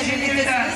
Birliktesiniz.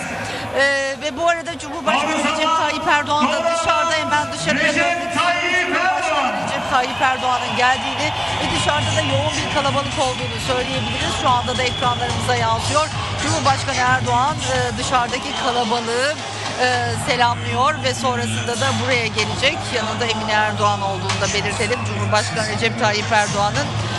Ee, ve bu arada Cumhurbaşkanı Recep Tayyip Erdoğan da dışarıdayım. Ben dışarıya döndüm. Cumhurbaşkanı Recep Tayyip Erdoğan'ın geldiğini ve dışarıda da yoğun bir kalabalık olduğunu söyleyebiliriz. Şu anda da ekranlarımıza yansıyor. Cumhurbaşkanı Erdoğan e, dışarıdaki kalabalığı e, selamlıyor ve sonrasında da buraya gelecek. Yanında Emine Erdoğan olduğunu da belirtelim. Cumhurbaşkanı Recep Tayyip Erdoğan'ın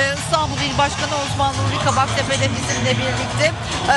İstanbul İl Başkanı Osman Nuri Kabaktepe de bizimle birlikte. E,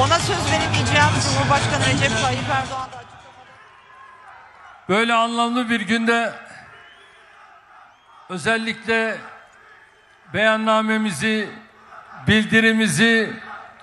ona söz veremeyeceğim. Cumhurbaşkanı Recep Tayyip Erdoğan Böyle anlamlı bir günde özellikle beyannamemizi, bildirimizi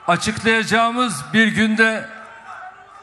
açıklayacağımız bir günde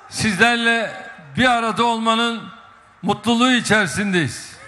sizlerle bir arada olmanın mutluluğu içerisindeyiz.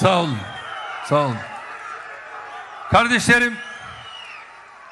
Sağ olun. Sağ olun. Kardeşlerim,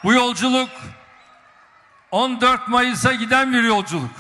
bu yolculuk 14 Mayıs'a giden bir yolculuk.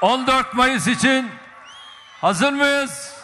14 Mayıs için hazır mıyız?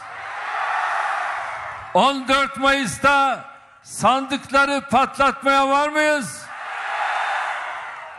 14 Mayıs'ta sandıkları patlatmaya var mıyız?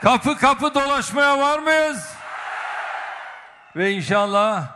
Kapı kapı dolaşmaya var mıyız? Ve inşallah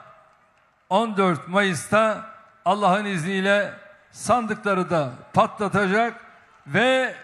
14 Mayıs'ta Allah'ın izniyle sandıkları da patlatacak ve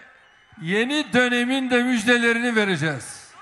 yeni dönemin de müjdelerini vereceğiz.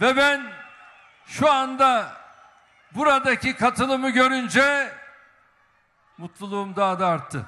Ve ben şu anda buradaki katılımı görünce mutluluğum daha da arttı.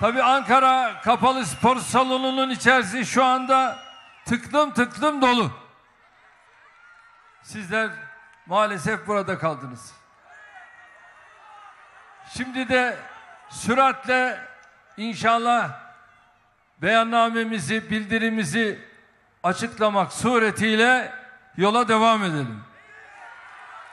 Tabii Ankara Kapalı Spor Salonu'nun içerisi şu anda tıklım tıklım dolu. Sizler maalesef burada kaldınız. Şimdi de süratle inşallah beyannamemizi, bildirimizi açıklamak suretiyle yola devam edelim.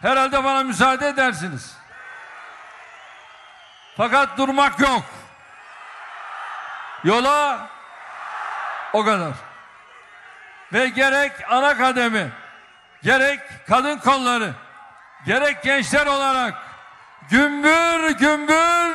Herhalde bana müsaade edersiniz. Fakat durmak yok. Yola o kadar ve gerek ana kademi, gerek kadın kolları, gerek gençler olarak gümbür gümbür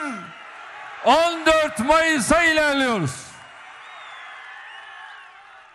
14 Mayıs'a ilerliyoruz.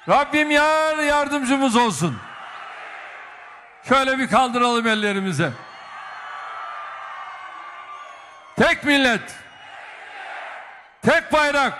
Rabbim yar yardımcımız olsun. Şöyle bir kaldıralım ellerimize. Tek millet, tek bayrak,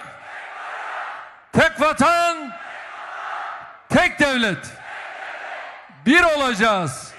tek vatan, tek devlet. Bir olacağız.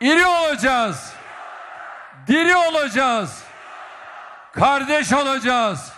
İri olacağız. Diri olacağız. Kardeş olacağız.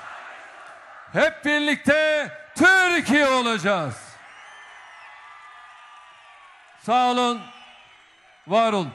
Hep birlikte Türkiye olacağız. Sağ olun. Var olun.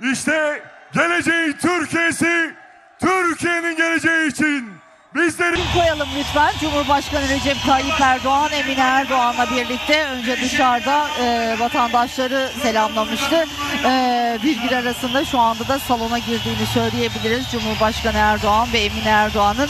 İşte geleceğin Türkiye'si, Türkiye'nin geleceği için bizleri koyalım lütfen. Cumhurbaşkanı Recep Tayyip Erdoğan, Emine Erdoğan'la birlikte önce dışarıda e, vatandaşları selamlamıştı. E, bir bir arasında şu anda da salona girdiğini söyleyebiliriz. Cumhurbaşkanı Erdoğan ve Emine Erdoğan'ın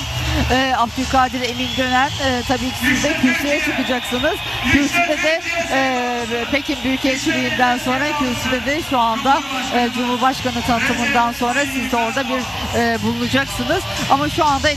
e, Abdülkadir Emin Gönen e, tabii ki siz de kürsüye çıkacaksınız. Kürsüde de e, Pekin Büyükelçiliğinden sonra kürsüde de şu anda e, Cumhurbaşkanı tanıtımından sonra siz de orada bir e, bulunacaksınız. Ama şu anda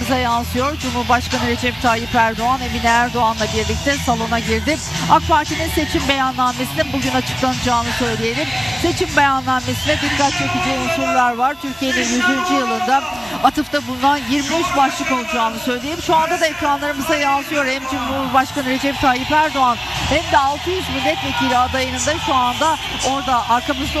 ekranlarımıza yansıyor. Cumhurbaşkanı Recep Tayyip Erdoğan, Emine Erdoğan'la birlikte salona girdi. AK Parti'nin seçim beyannamesinin bugün açıklanacağını söyleyelim. Seçim beyannamesine dikkat çekici unsurlar var. Türkiye'nin 100. yılında atıfta bulunan 23 başlık olacağını söyleyeyim. Şu anda da ekranlarımıza yansıyor. Hem Cumhurbaşkanı Recep Tayyip Erdoğan hem de 600 milletvekili adayının da şu anda orada arkamızda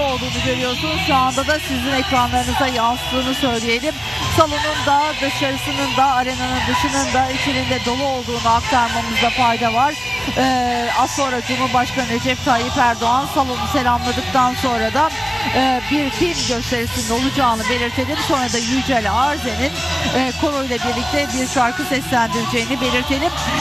olduğunu görüyorsunuz. Şu anda da sizin ekranlarınıza yansıdığını söyleyelim. Salonun da dışarısının da arenanın dışının da içinin de dolu olduğunu aktarmamızda fayda var. Ee, az sonra Cumhurbaşkanı Recep Tayyip Erdoğan salonu selamladıktan sonra da e, bir film gösterisinde olacağını belirtelim. Sonra da Yücel Arzen'in e, koro ile birlikte bir şarkı seslendireceğini belirtelim.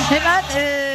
Hemen e,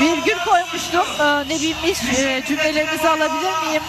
virgül koymuştum. Ee, ne bilmiş e, cümlelerinizi alabilir miyim?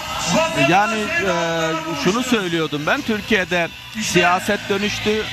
Yani e, şunu söylüyordum ben Türkiye'de siyaset dönüştü,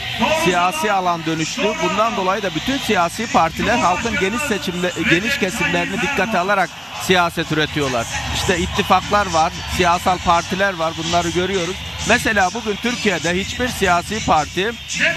siyasi alan dönüştü. Bundan dolayı da bütün siyasi partiler halkın geniş seçimle geniş kesimlerini dikkate alarak siyaset üretiyorlar. İşte ittifaklar var, siyasal partiler var. Bunları görüyoruz. Mesela bugün Türkiye'de hiçbir siyasi parti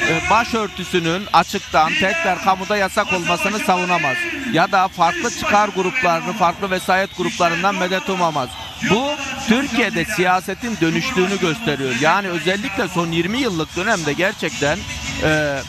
e, başörtüsünün açıktan tekrar kamuda yasak olmasını savunamaz. Ya da farklı çıkar gruplarını, farklı vesayet gruplarından medet umamaz. Bu Türkiye'de siyasetin dönüştüğünü gösteriyor. Yani özellikle son 20 yıllık dönemde gerçekten e,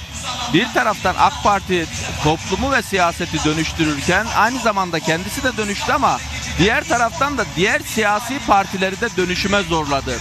bir taraftan AK Parti toplumu ve siyaseti dönüştürürken aynı zamanda kendisi de dönüştü ama diğer taraftan da diğer siyasi partileri de dönüşüme zorladı.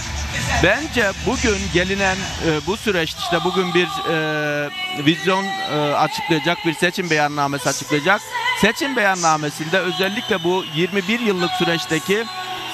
Bence bugün gelinen e, bu süreçte işte bugün bir e, vizyon e, açıklayacak, bir seçim beyannamesi açıklayacak. Seçim beyannamesinde özellikle bu 21 yıllık süreçteki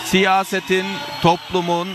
siyasetin, toplumun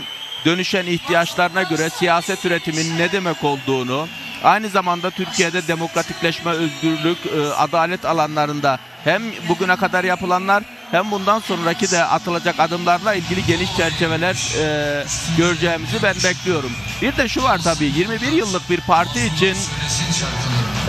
dönüşen ihtiyaçlarına göre siyaset üretiminin ne demek olduğunu, aynı zamanda Türkiye'de demokratikleşme, özgürlük, e, adalet alanlarında hem bugüne kadar yapılanlar hem bundan sonraki de atılacak adımlarla ilgili geniş çerçeveler e, göreceğimizi ben bekliyorum. Bir de şu var tabii 21 yıllık bir parti için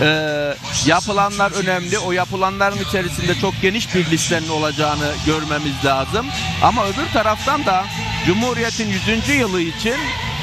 e, yapılanlar önemli. O yapılanların içerisinde çok geniş bir listenin olacağını görmemiz lazım. Ama öbür taraftan da Cumhuriyet'in 100. yılı için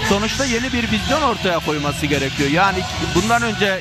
sonuçta yeni bir vizyon ortaya koyması gerekiyor. Yani bundan önce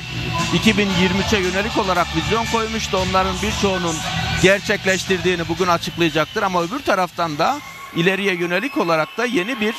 2023'e yönelik olarak vizyon koymuştu. Onların birçoğunun gerçekleştirdiğini bugün açıklayacaktır. Ama öbür taraftan da ileriye yönelik olarak da yeni bir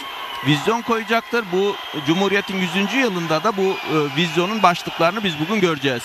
vizyon koyacaktır. Bu Cumhuriyet'in 100. yılında da bu e, vizyonun başlıklarını biz bugün göreceğiz.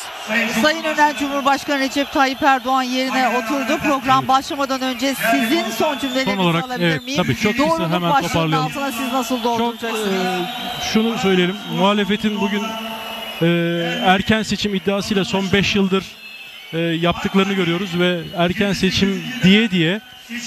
Sayın Önen Cumhurbaşkanı Recep Tayyip Erdoğan yerine oturdu. Program başlamadan önce sizin son cümlelerinizi Son olarak, alabilir evet, miyim? tabii, çok kısa hemen başlığının toparlayalım. altına siz nasıl Çok dolduracaksınız? e, şunu söyleyelim. Muhalefetin bugün e, erken seçim iddiasıyla son 5 yıldır e, yaptıklarını görüyoruz ve erken seçim diye diye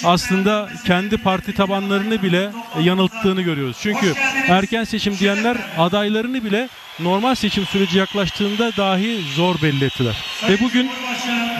aslında kendi parti tabanlarını bile yanılttığını görüyoruz. Çünkü erken seçim diyenler adaylarını bile normal seçim süreci yaklaştığında dahi zor belli ettiler. Ve bugün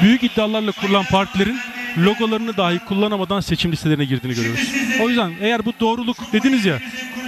büyük iddialarla kurulan partilerin logolarını dahi kullanamadan seçim listelerine girdiğini görüyoruz. O yüzden eğer bu doğruluk dediniz ya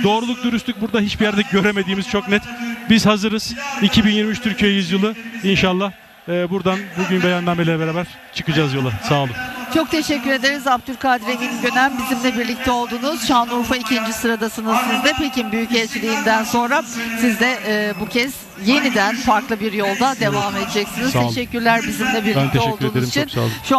doğruluk dürüstlük burada hiçbir yerde göremediğimiz çok net. Biz hazırız. 2023 Türkiye yüzyılı inşallah e, buradan bugün beyannameyle beraber çıkacağız yola. Sağ olun. Çok teşekkür ederiz Abdülkadir Emin Gönen bizimle birlikte oldunuz. Şanlıurfa ikinci sıradasınız siz de Pekin Büyükelçiliğinden sonra siz de e, bu kez yeniden farklı bir yolda devam edeceksiniz. Sağ olun. Teşekkürler bizimle birlikte teşekkür olduğunuz ederim, için. çok sağ olun. Şu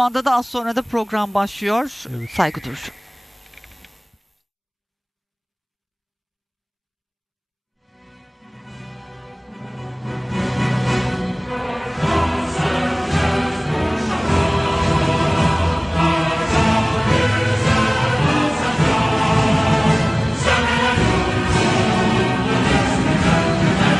anda da az sonra da program başlıyor. Evet. Saygı duruşu.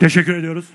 Teşekkür ediyoruz.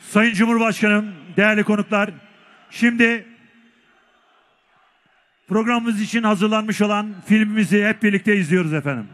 Sayın Cumhurbaşkanım, değerli konuklar, şimdi programımız için hazırlanmış olan filmimizi hep birlikte izliyoruz efendim.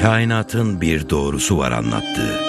Kainatın bir doğrusu var anlattığı.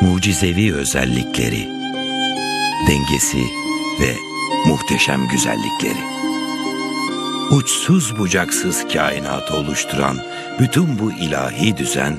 Mucizevi özellikleri, dengesi ve muhteşem güzellikleri. Uçsuz bucaksız kainatı oluşturan bütün bu ilahi düzen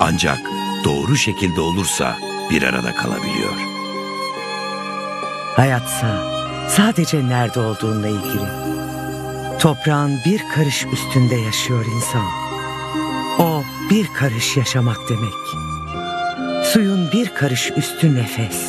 ancak doğru şekilde olursa bir arada kalabiliyor. Hayatsa sadece nerede olduğunla ilgili. Toprağın bir karış üstünde yaşıyor insan. Bir karış yaşamak demek. Suyun bir karış üstü nefes.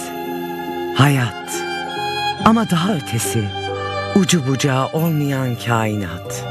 Hayat. Ama daha ötesi ucu bucağı olmayan kainat.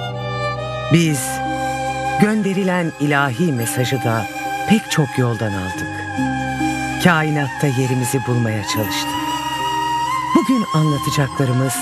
Biz gönderilen ilahi mesajı da pek çok yoldan aldık. Kainatta yerimizi bulmaya çalıştık. Bugün anlatacaklarımız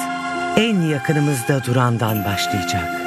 en yakınımızda durandan başlayacak.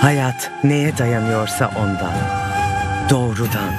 Hayat neye dayanıyorsa ondan. Doğrudan.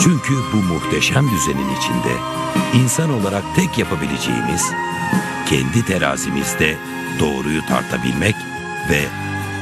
Çünkü bu muhteşem düzenin içinde insan olarak tek yapabileceğimiz kendi terazimizde doğruyu tartabilmek ve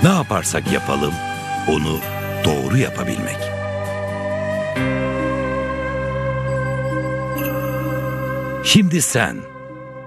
ne yaparsak yapalım onu doğru yapabilmek. Şimdi sen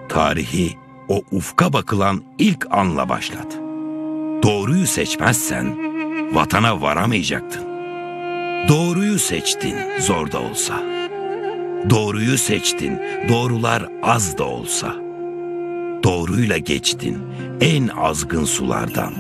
tarihi o ufka bakılan ilk anla başlat. Doğruyu seçmezsen vatana varamayacaktın. Doğruyu seçtin zor da olsa. Doğruyu seçtin doğrular az da olsa. Doğruyla geçtin en azgın sulardan.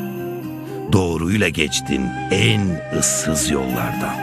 Doğruyla geçtin en ıssız yollardan.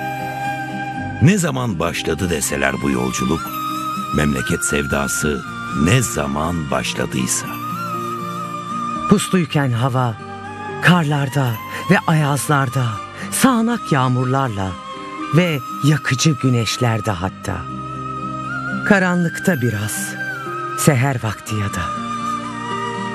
Ne zaman başladı deseler bu yolculuk, memleket sevdası ne zaman başladıysa. Pusluyken hava, karlarda ve ayazlarda, sağanak yağmurlarla ve yakıcı güneşlerde hatta. Karanlıkta biraz, seher vakti ya da.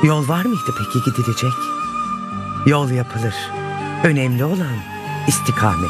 Yol var mıydı peki gidilecek? Yol yapılır. Önemli olan istikamet.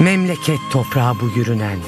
Memleket toprağı bu yürünen,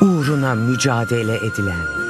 uğruna mücadele edilen.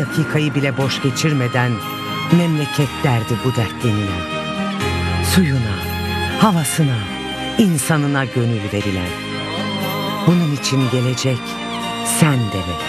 Dakikayı bile boş geçirmeden memleket derdi bu dertlenilen. Suyuna, havasına, insanına gönül verilen. Bunun için gelecek sen demek.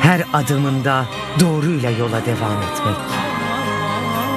Her adımında doğruyla yola devam etmek.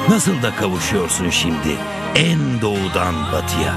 Nasıl da kavuşuyorsun şimdi en doğudan batıya.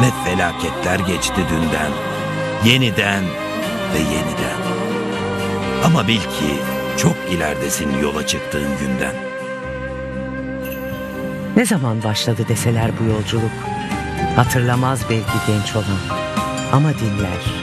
Ne felaketler geçti dünden, yeniden ve yeniden. Ama bil ki çok ileridesin yola çıktığın günden. Ne zaman başladı deseler bu yolculuk. Hatırlamaz belki genç olan ama dinler.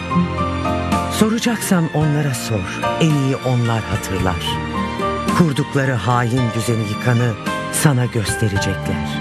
Soracaksan onlara sor, en iyi onlar hatırlar. Kurdukları hain düzeni yıkanı sana gösterecekler.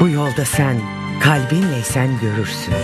Bu yolda sen kalbinleysen görürsün.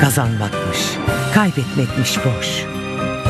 Kazanmakmış, kaybetmekmiş boş.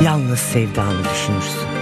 Yalnız sevdanı düşünürsün.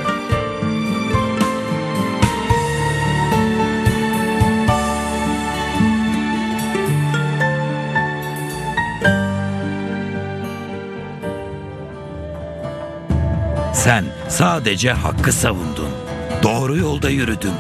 Sen sadece hakkı savundun. Doğru yolda yürüdün.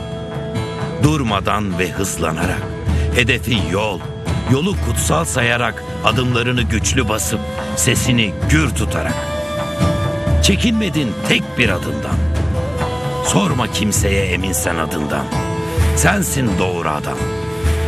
Durmadan ve hızlanarak. Hedefi yol. Yolu kutsal sayarak, adımlarını güçlü basıp, sesini gür tutarak. Çekinmedin tek bir adımdan. Sorma kimseye eminsen adından. Sensin doğru adam.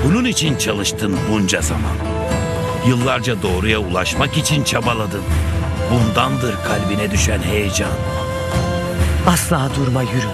Bunun için çalıştın bunca zaman. Yıllarca doğruya ulaşmak için çabaladın. Bundandır kalbine düşen heyecan. Asla durma yürü.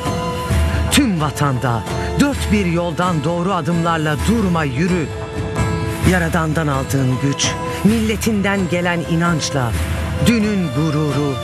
Tüm vatanda dört bir yoldan doğru adımlarla durma yürü. Yaradandan aldığın güç, milletinden gelen inançla, dünün gururu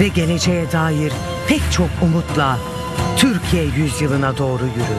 ve geleceğe dair pek çok umutla Türkiye yüzyılına doğru yürü.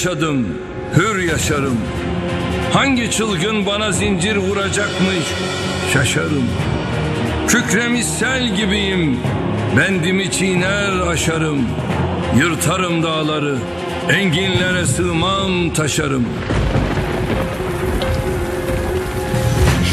Yaşadım, hür yaşarım. Hangi çılgın bana zincir vuracakmış şaşarım. Kükremiş sel gibiyim, bendimi çiğner aşarım. Yırtarım dağları, enginlere sığmam taşarım.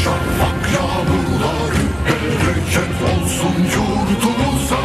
Şafak yağmurları bereket olsun yurdumuza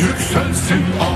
Yükselsin Anadolu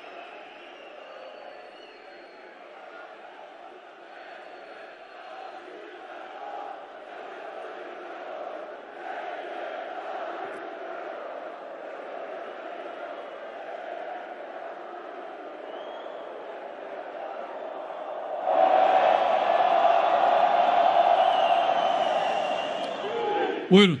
Buyurun.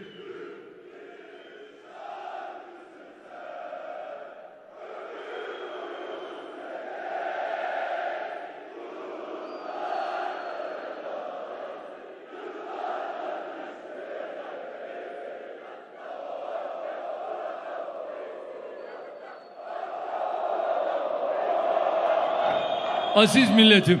Aziz milletim,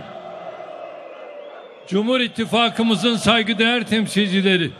Cumhur İttifakımızın saygıdeğer temsilcileri,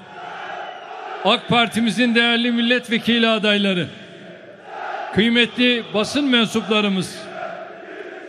AK Partimizin değerli milletvekili adayları, kıymetli basın mensuplarımız,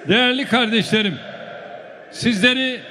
değerli kardeşlerim, sizleri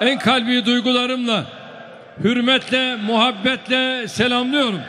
en kalbi duygularımla, hürmetle, muhabbetle selamlıyorum.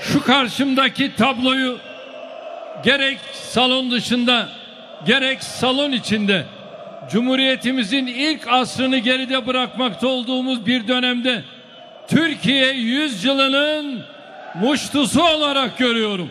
Şu karşımdaki tabloyu gerek salon dışında gerek salon içinde Cumhuriyetimizin ilk asrını geride bırakmakta olduğumuz bir dönemde Türkiye yüzyılının muştusu olarak görüyorum.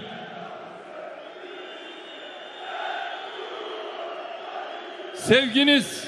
Sevginiz,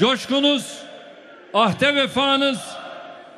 coşkunuz, ahde vefanız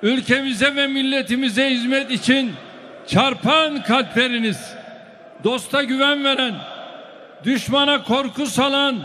ülkemize ve milletimize hizmet için çarpan kalpleriniz, dosta güven veren, düşmana korku salan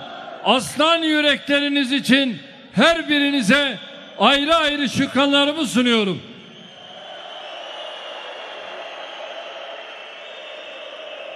aslan yürekleriniz için her birinize ayrı ayrı şükranlarımı sunuyorum.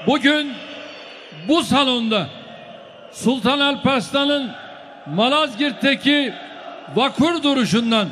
Bugün bu salonda Sultan Alparslan'ın Malazgirt'teki vakur duruşundan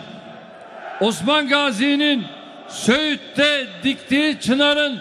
Osman Gazi'nin Söğüt'te diktiği çınarın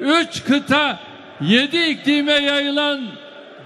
üç kıta yedi iklime yayılan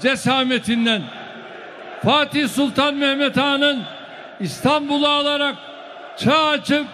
cesametinden Fatih Sultan Mehmet Han'ın İstanbul'u alarak çağ açıp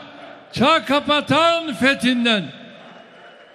çağ kapatan fethinden.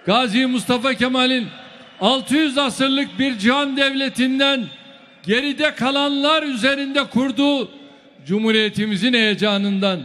Gazi Mustafa Kemal'in 600 asırlık bir cihan devletinden geride kalanlar üzerinde kurduğu Cumhuriyetimizin heyecanından.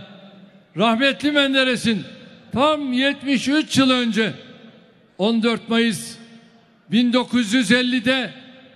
Rahmetli Menderes'in tam 73 yıl önce 14 Mayıs 1950'de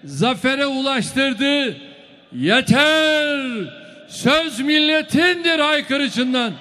zafere ulaştırdığı yeter! Söz milletindir haykırışından.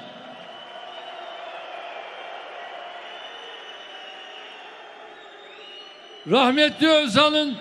Rahmetli Özal'ın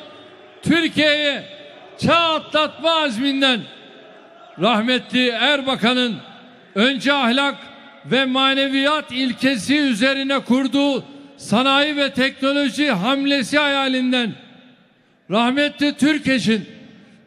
Türkiye'ye çağ atlatma azminden rahmetli Erbakan'ın önce ahlak ve maneviyat ilkesi üzerine kurduğu sanayi ve teknoloji hamlesi hayalinden rahmetli Türkeş'in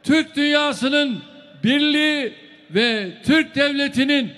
Türk dünyasının birliği ve Türk devletinin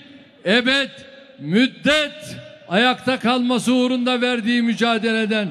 ebed müddet ayakta kalması uğrunda verdiği mücadeleden,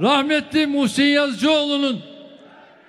rahmetli Muhsin Yazıcıoğlu'nun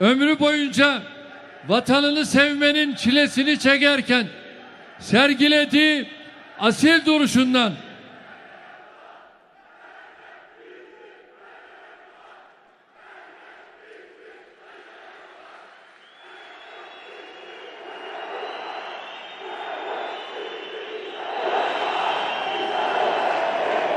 ömrü boyunca vatanını sevmenin çilesini çekerken sergilediği asil duruşundan,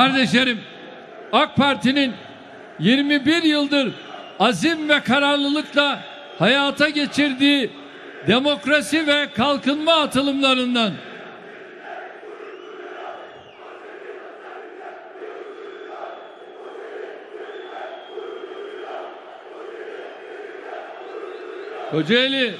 Kardeşlerim, AK Parti'nin 21 yıldır azim ve kararlılıkla hayata geçirdiği demokrasi ve kalkınma atılımlarından Kocaeli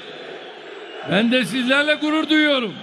ben de sizlerle gurur duyuyorum.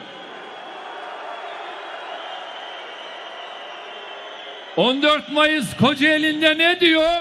14 Mayıs Kocaeli'nde ne diyor?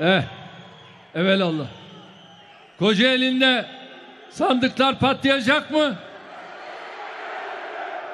Eh, evelallah. Kocaeli'nde sandıklar patlayacak mı?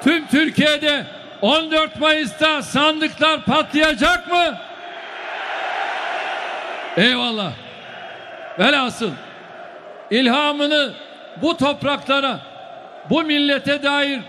Tüm Türkiye'de 14 Mayıs'ta sandıklar patlayacak mı? Eyvallah. Velhasıl ilhamını bu topraklara, bu millete dair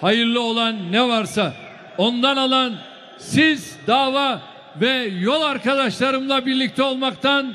hayırlı olan ne varsa ondan alan siz dava ve yol arkadaşlarımla birlikte olmaktan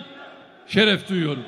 şeref duyuyorum.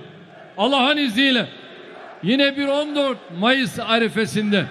Allah'ın izniyle yine bir 14 Mayıs arifesinde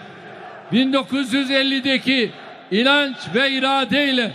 1950'deki inanç ve iradeyle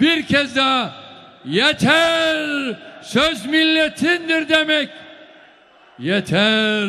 bir kez daha yeter söz milletindir demek yeter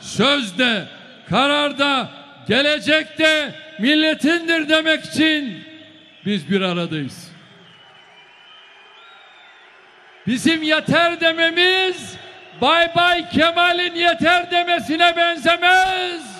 sözde kararda gelecekte milletindir demek için biz bir aradayız. Bizim yeter dememiz Bay Bay Kemal'in yeter demesine benzemez.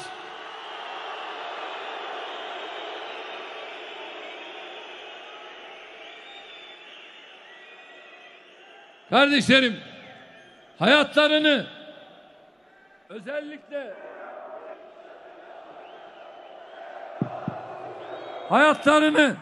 Kardeşlerim hayatlarını özellikle hayatlarını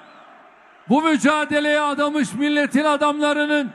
bu mücadeleye adamış milletin adamlarının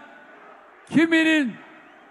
kiminin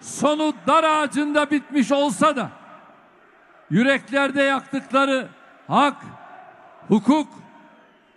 sonu dar ağacında bitmiş olsa da yüreklerde yaktıkları hak, hukuk,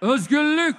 özgürlük,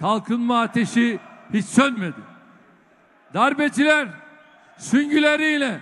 kalkınma ateşi hiç sönmedi. Darbeciler süngüleriyle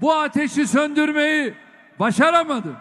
bu ateşi söndürmeyi başaramadı.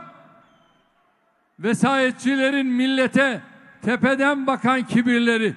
Vesayetçilerin millete tepeden bakan kibirleri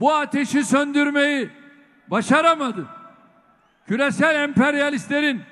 bu ateşi söndürmeyi başaramadı. Küresel emperyalistlerin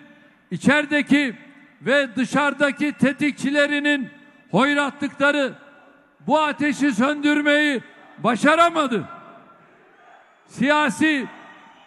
içerideki ve dışarıdaki tetikçilerinin hoyratlıkları bu ateşi söndürmeyi başaramadı. Siyasi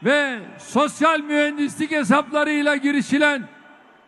ve sosyal mühendislik hesaplarıyla girişilen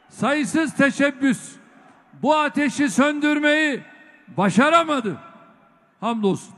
sayısız teşebbüs bu ateşi söndürmeyi başaramadı. Hamdolsun.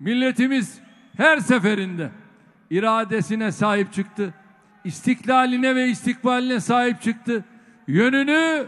Milletimiz her seferinde iradesine sahip çıktı. istiklaline ve istikbaline sahip çıktı. Yönünü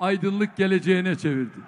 aydınlık geleceğine çevirdi.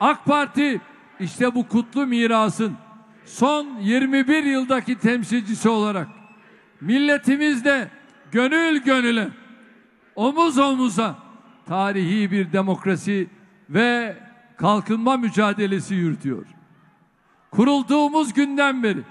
AK Parti işte bu kutlu mirasın son 21 yıldaki temsilcisi olarak milletimizle gönül gönüle omuz omuza tarihi bir demokrasi ve kalkınma mücadelesi yürütüyor. Kurulduğumuz günden beri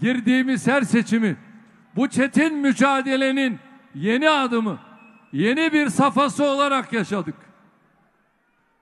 girdiğimiz her seçimi bu çetin mücadelenin yeni adımı, yeni bir safhası olarak yaşadık.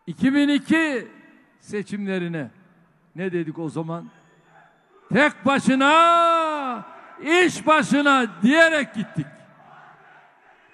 2002 seçimlerine ne dedik o zaman? Tek başına, iş başına diyerek gittik.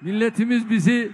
Milletimiz bizi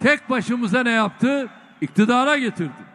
tek başımıza ne yaptı? İktidara getirdi.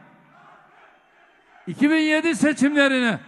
2007 seçimlerine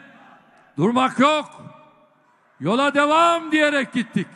durmak yok. Yola devam diyerek gittik.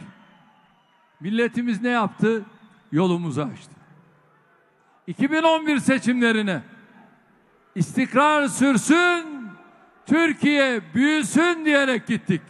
Milletimiz ne yaptı? Yolumuzu açtı. 2011 seçimlerine istikrar sürsün, Türkiye büyüsün diyerek gittik.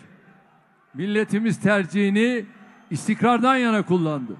Milletimiz tercihini istikrardan yana kullandı.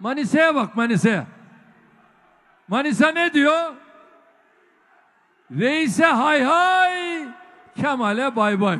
Manisa'ya bak Manisa'ya. Manisa ne diyor? Reise hay hay, Kemal'e bay bay.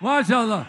Maşallah.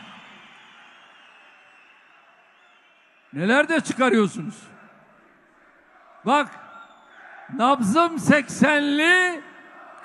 Neler de çıkarıyorsunuz. Bak, nabzım 80'li,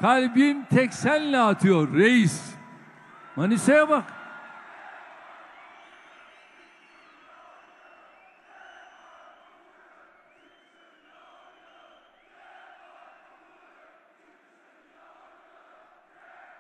kalbim 80'li atıyor reis. Manisa'ya bak.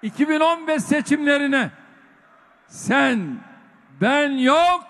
...2015 seçimlerine... ...sen, ben yok...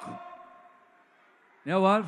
...ne var?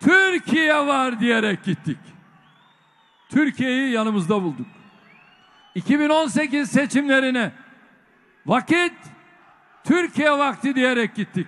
Türkiye var diyerek gittik. Türkiye'yi yanımızda bulduk. 2018 seçimlerine vakit Türkiye vakti diyerek gittik.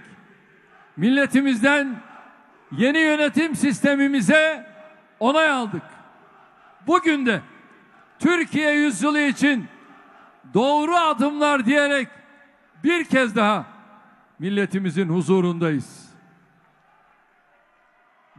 Milletimizden yeni yönetim sistemimize onay aldık. Bugün de Türkiye yüzyılı için doğru adımlar diyerek bir kez daha milletimizin huzurundayız.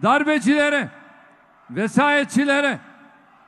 Darbecilere, vesayetçilere,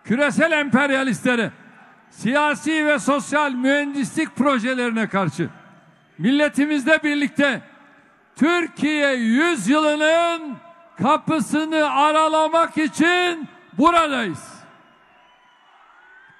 küresel emperyalistlere, siyasi ve sosyal mühendislik projelerine karşı milletimizle birlikte Türkiye yüzyılının kapısını aralamak için buradayız.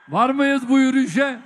Var mıyız bu yürüyüşe?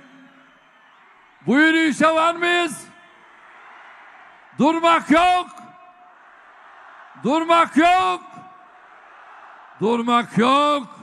Bu yürüyüşe var mıyız? Durmak yok. Durmak yok. Durmak yok.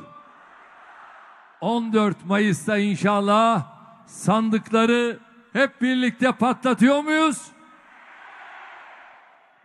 14 Mayıs'ta inşallah sandıkları hep birlikte patlatıyor muyuz?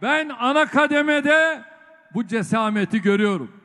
Ben ana kademede bu cesameti görüyorum.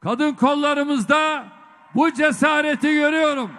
Kadın kollarımızda bu cesareti görüyorum.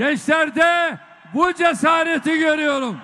Gençlerde bu cesareti görüyorum.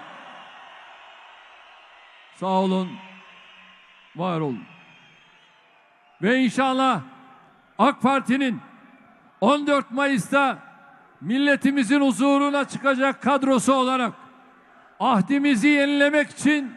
Sağ olun, var olun. Ve inşallah AK Parti'nin 14 Mayıs'ta milletimizin huzuruna çıkacak kadrosu olarak ahdimizi yenilemek için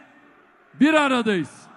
bir aradayız.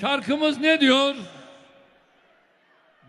Şarkımız ne diyor?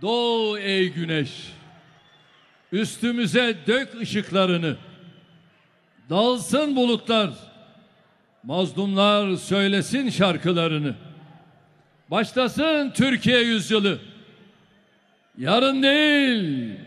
Doğu ey güneş. Üstümüze dök ışıklarını. Dalsın bulutlar. Mazlumlar söylesin şarkılarını. Başlasın Türkiye yüzyılı. Yarın değil.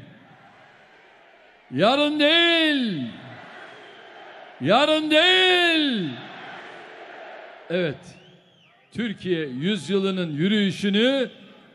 Yarın değil. Yarın değil. Evet. Türkiye yüzyılının yürüyüşünü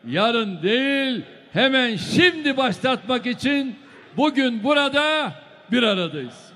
yarın değil hemen şimdi başlatmak için bugün burada bir aradayız.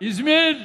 İzmir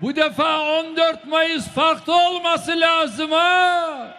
bu defa 14 Mayıs farklı olması lazım ha.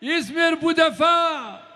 İzmir bu defa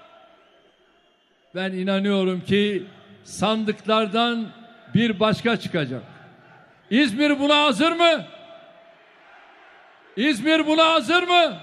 ben inanıyorum ki sandıklardan bir başka çıkacak. İzmir buna hazır mı? İzmir buna hazır mı?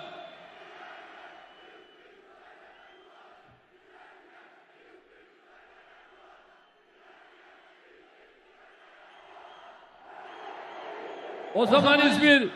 O zaman İzmir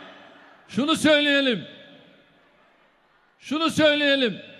şunu söyleyelim. Şunu söyleyelim.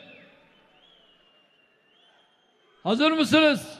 Hazır mısınız?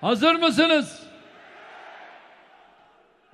Hazır mısınız?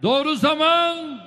Doğru zaman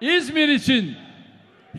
İzmir için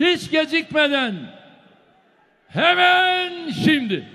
hiç gecikmeden hemen şimdi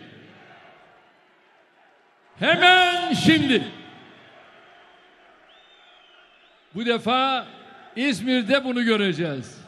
hemen şimdi bu defa İzmir'de bunu göreceğiz.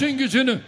Yürüyüşün gücünü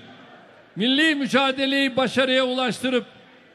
milli mücadeleyi başarıya ulaştırıp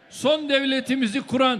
son devletimizi kuran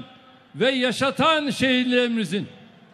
ve yaşatan şehitlerimizin,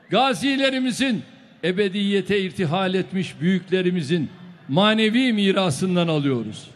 gazilerimizin, ebediyete irtihal etmiş büyüklerimizin manevi mirasından alıyoruz.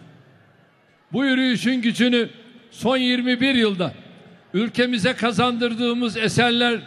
Bu yürüyüşün gücünü son 21 yılda ülkemize kazandırdığımız eserler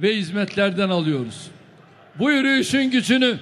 ve hizmetlerden alıyoruz. Bu yürüyüşün gücünü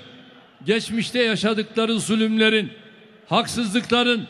geçmişte yaşadıkları zulümlerin, haksızlıkların,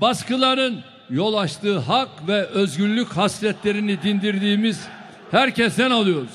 baskıların yol açtığı hak ve özgürlük hasretlerini dindirdiğimiz herkesten alıyoruz.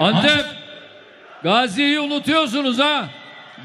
Antep, Gazi'yi unutuyorsunuz ha.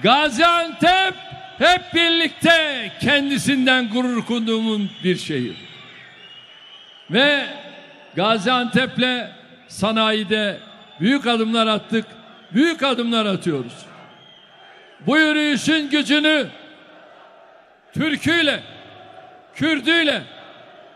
Gaziantep hep birlikte kendisinden gurur kunduğumun bir şehir. Ve Gaziantep'le sanayide büyük adımlar attık, büyük adımlar atıyoruz. Bu yürüyüşün gücünü Türküyle, Kürdüyle,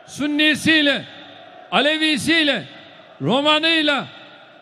Sünnisiyle, Alevisiyle, Romanıyla,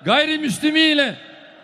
gayrimüslimiyle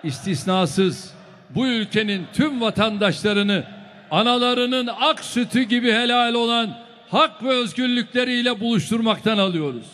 istisnasız bu ülkenin tüm vatandaşlarını analarının ak sütü gibi helal olan hak ve özgürlükleriyle buluşturmaktan alıyoruz.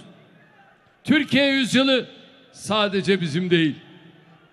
Türkiye yüzyılı sadece bizim değil.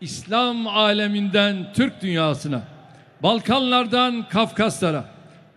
İslam aleminden Türk dünyasına, Balkanlardan Kafkaslara,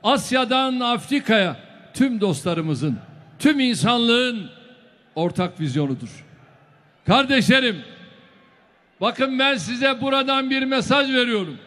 Asya'dan Afrika'ya tüm dostlarımızın, tüm insanlığın ortak vizyonudur. Kardeşlerim, bakın ben size buradan bir mesaj veriyorum.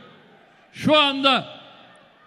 Şu anda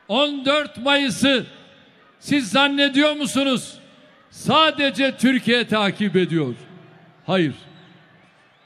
14 Mayıs'ı siz zannediyor musunuz? Sadece Türkiye takip ediyor. Hayır.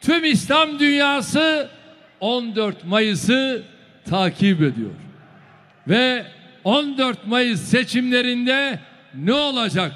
Tüm İslam dünyası 14 Mayıs'ı takip ediyor. Ve 14 Mayıs seçimlerinde ne olacak?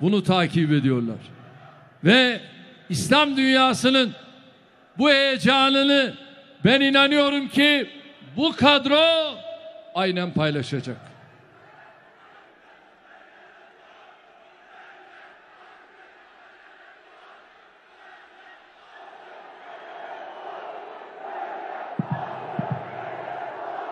Bunu takip ediyorlar. Ve İslam dünyasının bu heyecanını ben inanıyorum ki bu kadro aynen paylaşacak.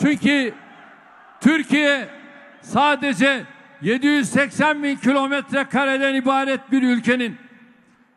Çünkü Türkiye sadece 780 bin kilometre kareden ibaret bir ülkenin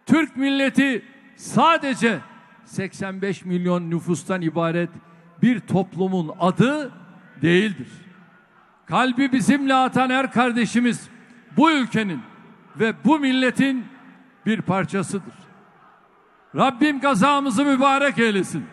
Türk milleti sadece 85 milyon nüfustan ibaret bir toplumun adı değildir. Kalbi bizimle atan her kardeşimiz bu ülkenin ve bu milletin bir parçasıdır. Rabbim kazamızı mübarek eylesin.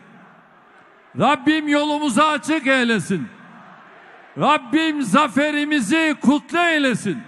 Rabbim yolumuzu açık eylesin. Rabbim zaferimizi kutlu eylesin.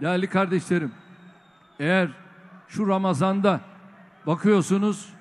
Değerli kardeşlerim, eğer şu Ramazan'da bakıyorsunuz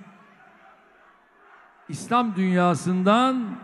İslam dünyasından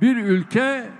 bir ülke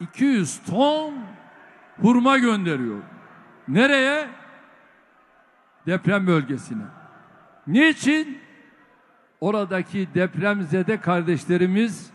200 ton hurma gönderiyor. Nereye? Deprem bölgesine. Niçin? Oradaki depremzede kardeşlerimiz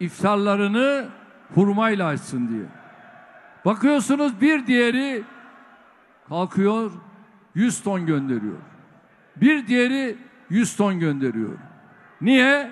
iftarlarını hurmayla açsın diye. Bakıyorsunuz bir diğeri kalkıyor 100 ton gönderiyor. Bir diğeri 100 ton gönderiyor. Niye?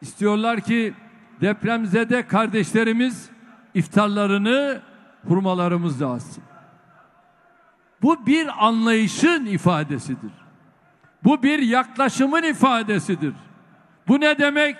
İstiyorlar ki depremzede kardeşlerimiz iftarlarını hurmalarımızla açsın. Bu bir anlayışın ifadesidir. Bu bir yaklaşımın ifadesidir. Bu ne demek?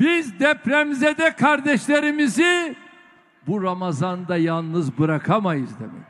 Biz depremzede kardeşlerimizi bu Ramazan'da yalnız bırakamayız demek.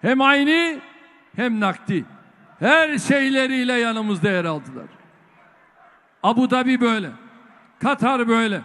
Hem aynı hem nakdi. Her şeyleriyle yanımızda yer aldılar. Abu Dhabi böyle. Katar böyle.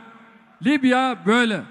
Libya böyle.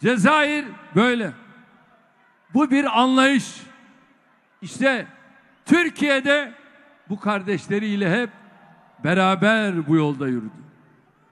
Cezayir böyle. Bu bir anlayış. İşte Türkiye'de bu kardeşleriyle hep beraber bu yolda yürüdü.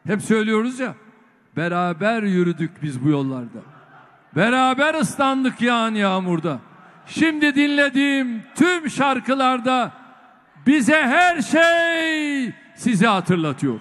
Hep söylüyoruz ya, beraber yürüdük biz bu yollarda. Beraber ıslandık yağan yağmurda. Şimdi dinlediğim tüm şarkılarda bize her şey sizi hatırlatıyor.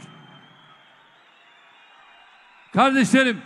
Kardeşlerim,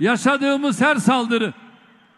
yaşadığımız her saldırı,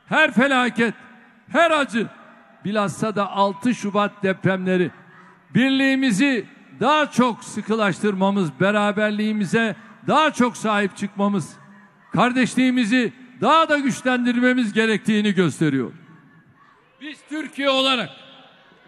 her felaket, her acı, bilhassa da 6 Şubat depremleri birliğimizi daha çok sıkılaştırmamız, beraberliğimize daha çok sahip çıkmamız, kardeşliğimizi daha da güçlendirmemiz gerektiğini gösteriyor. Biz Türkiye olarak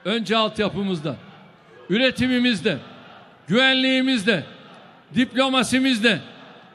önce altyapımızda, üretimimizde, güvenliğimizde, diplomasimizde,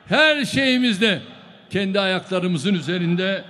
her şeyimizde kendi ayaklarımızın üzerinde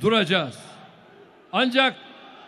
duracağız. Ancak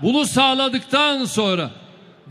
bunu sağladıktan sonra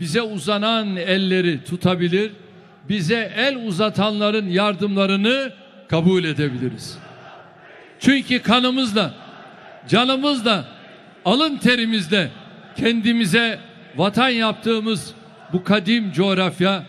bize uzanan elleri tutabilir, bize el uzatanların yardımlarını kabul edebiliriz. Çünkü kanımızla, canımızla, alın terimizle kendimize vatan yaptığımız bu kadim coğrafya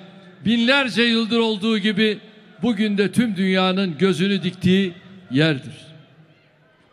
binlerce yıldır olduğu gibi bugün de tüm dünyanın gözünü diktiği yerdir.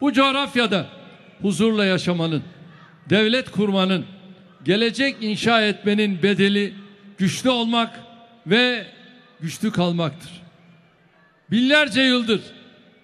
Bu coğrafyada huzurla yaşamanın, devlet kurmanın, gelecek inşa etmenin bedeli güçlü olmak ve güçlü kalmaktır. Binlerce yıldır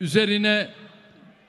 üzerine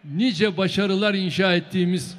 nice başarılar inşa ettiğimiz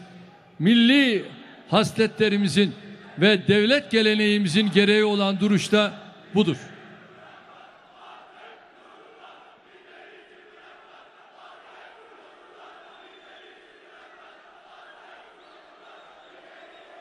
milli hasletlerimizin ve devlet geleneğimizin gereği olan duruşta budur.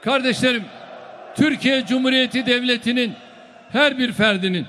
Kardeşlerim, Türkiye Cumhuriyeti Devleti'nin her bir ferdinin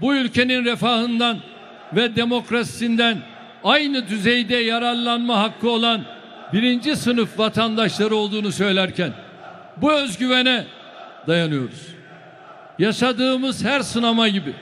bu ülkenin refahından ve demokrasisinden aynı düzeyde yararlanma hakkı olan birinci sınıf vatandaşları olduğunu söylerken bu özgüvene dayanıyoruz. Yaşadığımız her sınama gibi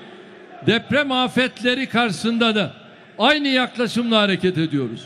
deprem afetleri karşısında da aynı yaklaşımla hareket ediyoruz.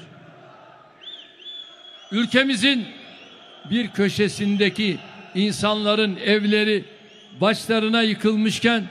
Ülkemizin bir köşesindeki insanların evleri başlarına yıkılmışken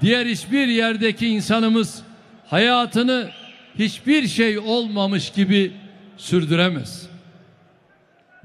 diğer hiçbir yerdeki insanımız hayatını hiçbir şey olmamış gibi sürdüremez.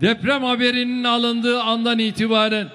Deprem haberinin alındığı andan itibaren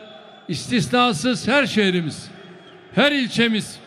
istisnasız her şehrimiz, her ilçemiz,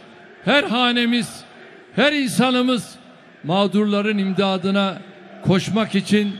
her hanemiz, her insanımız mağdurların imdadına koşmak için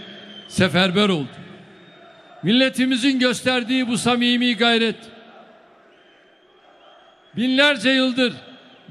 seferber oldu. Milletimizin gösterdiği bu samimi gayret binlerce yıldır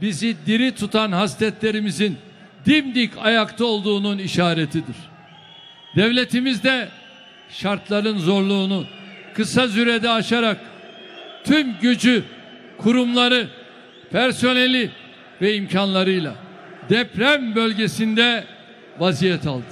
bizi diri tutan hasletlerimizin dimdik ayakta olduğunun işaretidir. Devletimiz de şartların zorluğunu kısa sürede aşarak tüm gücü, kurumları, personeli ve imkanlarıyla deprem bölgesinde vaziyet aldı.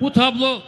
Bu tablo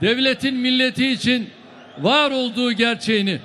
devletin milleti için var olduğu gerçeğini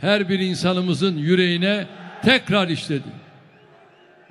her bir insanımızın yüreğine tekrar işledi.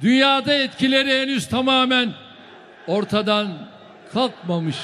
Dünyada etkileri henüz tamamen ortadan kalkmamış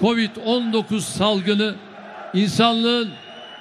Covid-19 salgını insanlığın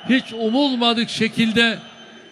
hiç umulmadık şekilde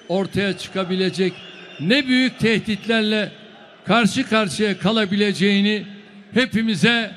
ortaya çıkabilecek ne büyük tehditlerle karşı karşıya kalabileceğini hepimize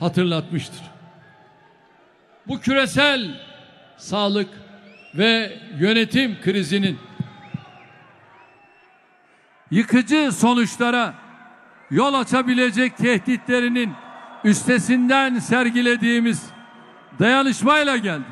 hatırlatmıştır. Bu küresel sağlık ve yönetim krizinin yıkıcı sonuçlara yol açabilecek tehditlerinin üstesinden sergilediğimiz dayanışmayla geldik.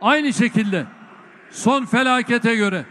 Aynı şekilde son felakete göre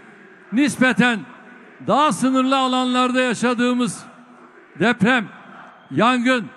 nispeten daha sınırlı alanlarda yaşadığımız deprem, yangın,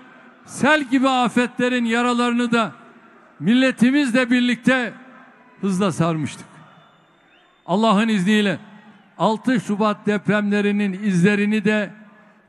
sel gibi afetlerin yaralarını da milletimizle birlikte hızla sarmıştık. Allah'ın izniyle 6 Şubat depremlerinin izlerini de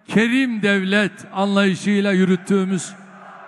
kerim devlet anlayışıyla yürüttüğümüz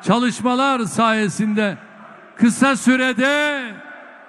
çalışmalar sayesinde kısa sürede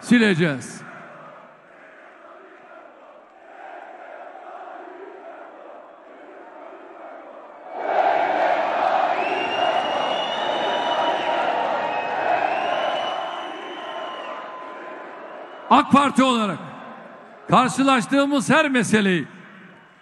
sileceğiz. AK Parti olarak karşılaştığımız her meseleyi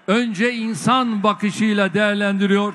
önce insan bakışıyla değerlendiriyor,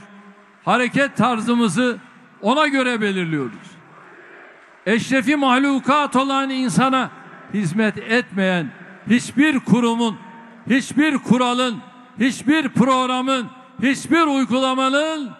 hareket tarzımızı ona göre belirliyoruz. Eşrefi mahlukat olan insana hizmet etmeyen hiçbir kurumun, hiçbir kuralın, hiçbir programın, hiçbir uygulamanın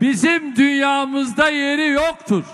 bizim dünyamızda yeri yoktur.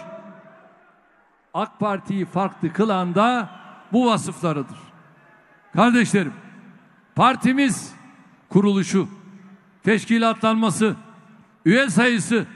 AK Parti'yi farklı kılan da bu vasıflarıdır. Kardeşlerim, partimiz kuruluşu, teşkilatlanması, üye sayısı,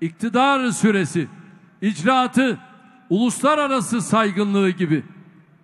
iktidar süresi, icraatı, uluslararası saygınlığı gibi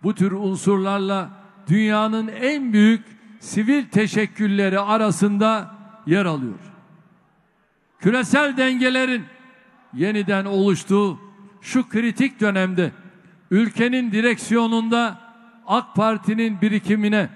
bu tür unsurlarla dünyanın en büyük sivil teşekkülleri arasında yer alıyor. Küresel dengelerin yeniden oluştuğu şu kritik dönemde ülkenin direksiyonunda AK Parti'nin birikimine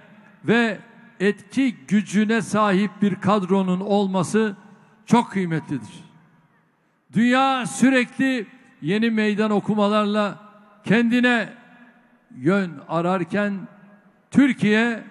ve etki gücüne sahip bir kadronun olması çok kıymetlidir. Dünya sürekli yeni meydan okumalarla kendine yön ararken Türkiye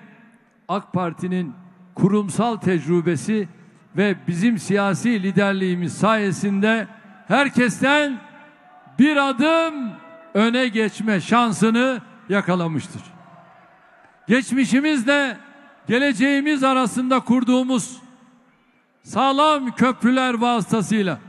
AK Parti'nin kurumsal tecrübesi ve bizim siyasi liderliğimiz sayesinde herkesten bir adım öne geçme şansını yakalamıştır. Geçmişimizle geleceğimiz arasında kurduğumuz sağlam köprüler vasıtasıyla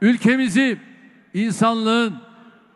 ülkemizi insanlığın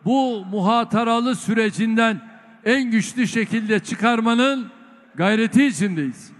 bu muhataralı sürecinden en güçlü şekilde çıkarmanın gayreti içindeyiz.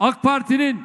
AK Parti'nin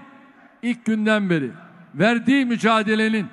ilk günden beri verdiği mücadelenin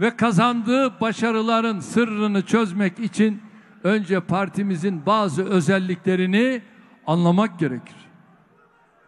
ve kazandığı başarıların sırrını çözmek için önce partimizin bazı özelliklerini anlamak gerekir.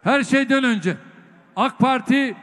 Her şeyden önce AK Parti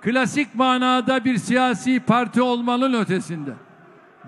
klasik manada bir siyasi parti olmanın ötesinde.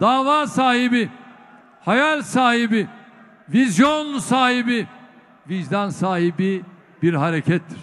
Dava sahibi, hayal sahibi, vizyon sahibi, vicdan sahibi bir harekettir.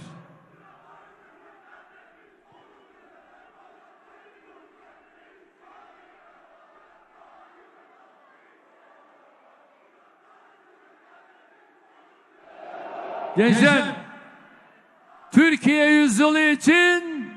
Gençler, Türkiye yüzyılı için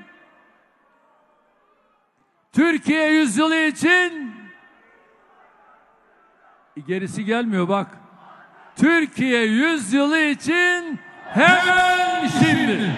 Türkiye yüzyılı için gerisi gelmiyor bak. Türkiye yüzyılı için hemen şimdi.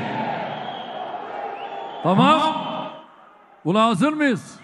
Tamam. Buna hazır mıyız?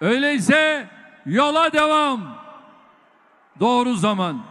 Öyleyse yola devam. Doğru zaman.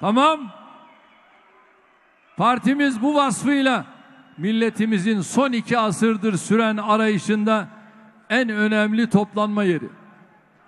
Tamam. Partimiz bu vasfıyla milletimizin son iki asırdır süren arayışında en önemli toplanma yeri,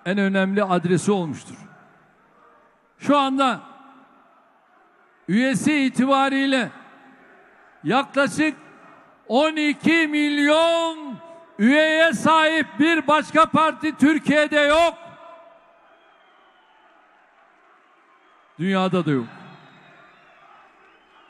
en önemli adresi olmuştur. Şu anda üyesi itibariyle yaklaşık 12 milyon üyeye sahip bir başka parti Türkiye'de yok. Dünyada da yok.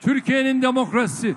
Türkiye'nin demokrasi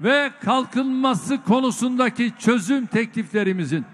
ve kalkınması konusundaki çözüm tekliflerimizin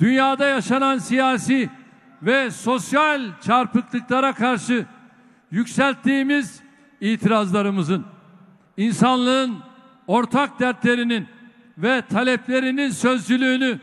dünyada yaşanan siyasi ve sosyal çarpıklıklara karşı yükselttiğimiz itirazlarımızın insanlığın ortak dertlerinin ve taleplerinin sözcülüğünü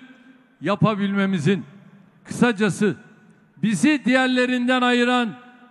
yapabilmemizin kısacası bizi diğerlerinden ayıran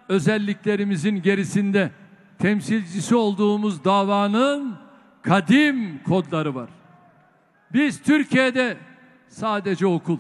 özelliklerimizin gerisinde temsilcisi olduğumuz davanın kadim kodları var. Biz Türkiye'de sadece okul,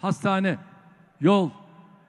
hastane, yol,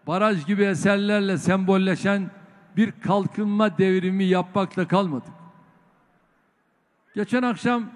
baraj gibi eserlerle sembolleşen bir kalkınma devrimi yapmakla kalmadık. Geçen akşam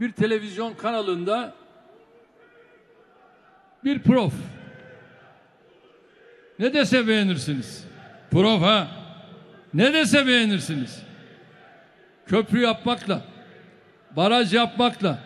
bir televizyon kanalında bir prof ne dese beğenirsiniz. Prof ha. Ne dese beğenirsiniz. Köprü yapmakla, baraj yapmakla,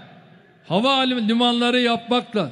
hava limanları yapmakla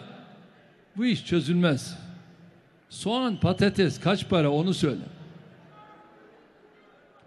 bu iş çözülmez. Soğan, patates kaç para onu söyle.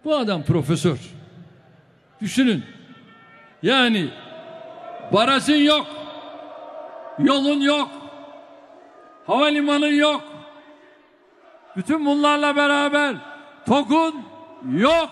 Bu adam profesör. Düşünün. Yani barajın yok. Yolun yok. Havalimanın yok. Bütün bunlarla beraber TOG'un yok.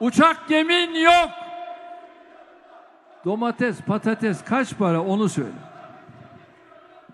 Uçak gemin yok. Domates, patates kaç para onu söyle.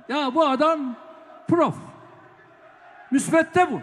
Ya bu adam prof. Müsvedde bu.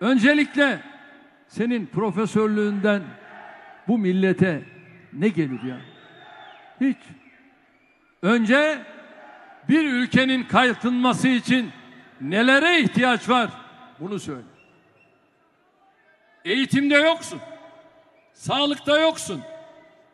Öncelikle senin profesörlüğünden bu millete ne gelir ya? Hiç. Önce bir ülkenin kalkınması için nelere ihtiyaç var? Bunu söyle. Eğitimde yoksun. Sağlıkta yoksun.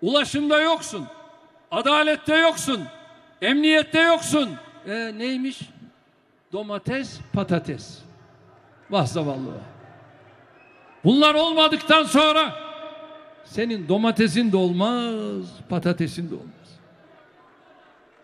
Ulaşımda yoksun. Adalette yoksun. Emniyette yoksun. e, neymiş? Domates, patates. Vah zavallı. Bunlar olmadıktan sonra senin domatesin de olmaz, patatesin de olmaz.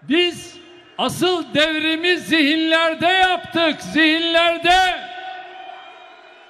Biz asıl devrimi zihinlerde yaptık, zihinlerde.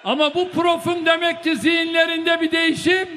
Ama bu profun demek ki zihinlerinde bir değişim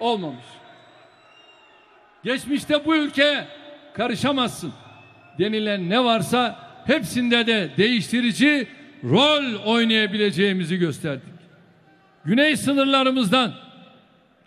olmamış. Geçmişte bu ülkeye karışamazsın denilen ne varsa hepsinde de değiştirici rol oynayabileceğimizi gösterdik. Güney sınırlarımızdan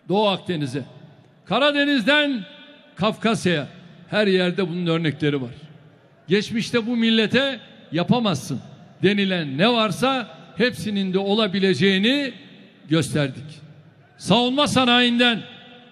Doğu Akdeniz'e, Karadeniz'den Kafkasya'ya her yerde bunun örnekleri var. Geçmişte bu millete yapamazsın denilen ne varsa hepsinin de olabileceğini gösterdik. Savunma sanayinden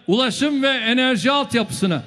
ulaşım ve enerji altyapısına,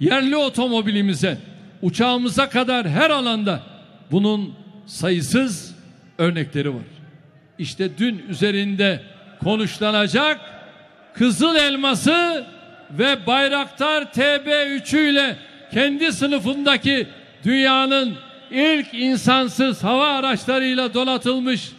yerli otomobilimize, uçağımıza kadar her alanda bunun sayısız örnekleri var. İşte dün üzerinde konuşlanacak Kızıl Elması ve Bayraktar TB3'ü ile kendi sınıfındaki dünyanın ilk insansız hava araçlarıyla donatılmış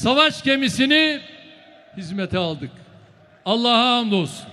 savaş gemisini hizmete aldık. Allah'a hamdolsun.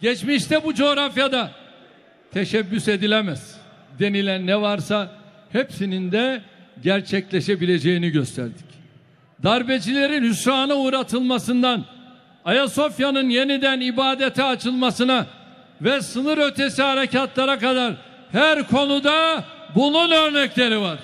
Geçmişte bu coğrafyada teşebbüs edilemez denilen ne varsa hepsinin de gerçekleşebileceğini gösterdik. Darbecilerin hüsrana uğratılmasından Ayasofya'nın yeniden ibadete açılmasına ve sınır ötesi harekatlara kadar her konuda bunun örnekleri var.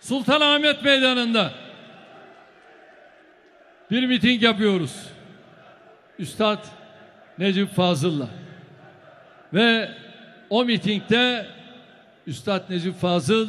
Sultanahmet Meydanı'nda bir miting yapıyoruz. Üstad Necip Fazıl'la. Ve o mitingde Üstad Necip Fazıl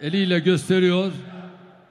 eliyle gösteriyor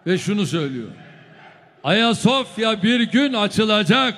ve şunu söylüyor. Ayasofya bir gün açılacak.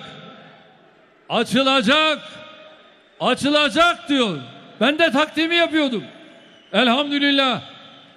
Açılacak. Açılacak diyor. Ben de takdimi yapıyordum. Elhamdülillah.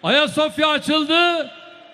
Ayasofya açıldı.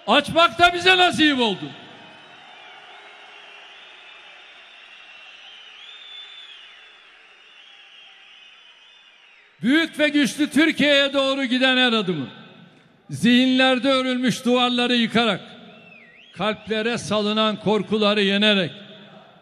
Açmak da bize nasip oldu. Büyük ve güçlü Türkiye'ye doğru giden her adımı zihinlerde örülmüş duvarları yıkarak kalplere salınan korkuları yenerek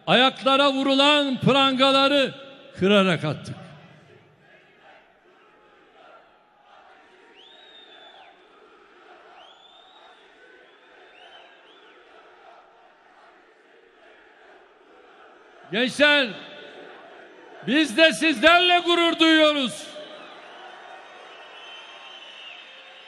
ayaklara vurulan prangaları kırarak attık. Gençler biz de sizlerle gurur duyuyoruz.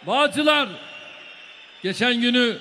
Bağcılar geçen günü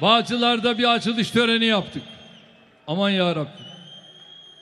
Bağcılar'da bir açılış töreni yaptık. Aman ya Rabbi.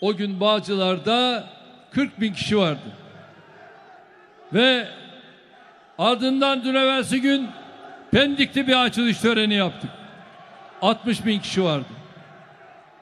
O gün Bağcılar'da 40 bin kişi vardı. Ve ardından dün evvelsi gün Pendik'te bir açılış töreni yaptık. 60 bin kişi vardı.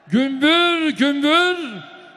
Gümbür gümbür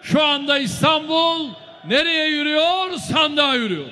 şu anda İstanbul nereye yürüyor? Sandığa yürüyor.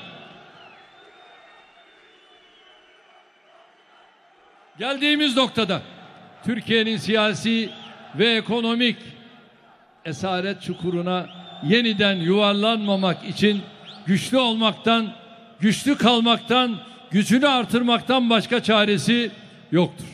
Geldiğimiz noktada Türkiye'nin siyasi ve ekonomik esaret çukuruna yeniden yuvarlanmamak için güçlü olmaktan, güçlü kalmaktan, gücünü artırmaktan başka çaresi yoktur.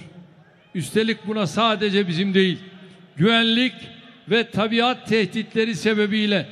Üstelik buna sadece bizim değil, güvenlik ve tabiat tehditleri sebebiyle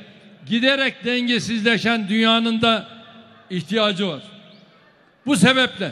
giderek dengesizleşen dünyanın da ihtiyacı var. Bu sebeple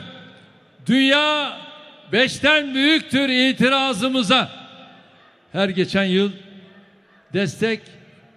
dünya beşten büyüktür itirazımıza her geçen yıl destek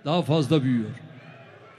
daha fazla büyüyor.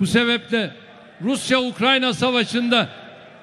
Bu sebeple Rusya-Ukrayna savaşında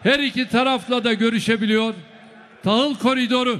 her iki tarafla da görüşebiliyor. Tahıl koridoru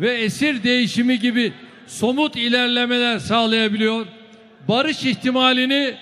ve esir değişimi gibi somut ilerlemeler sağlayabiliyor. Barış ihtimalini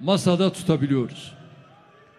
masada tutabiliyoruz.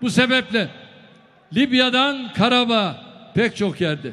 Bu sebeple Libya'dan Karabağ pek çok yerde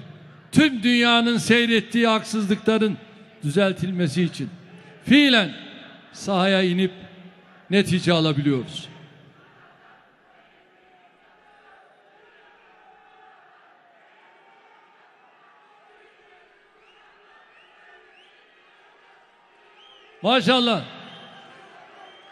tüm dünyanın seyrettiği haksızlıkların düzeltilmesi için fiilen sahaya inip netice alabiliyoruz. Maşallah.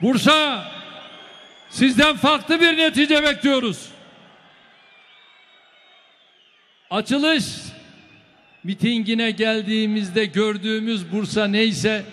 Bursa sizden farklı bir netice bekliyoruz. Açılış mitingine geldiğimizde gördüğümüz Bursa neyse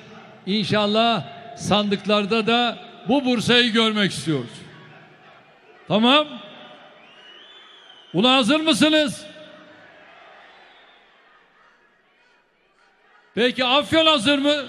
inşallah sandıklarda da bu Bursa'yı görmek istiyoruz. Tamam? Buna hazır mısınız? Peki Afyon hazır mı?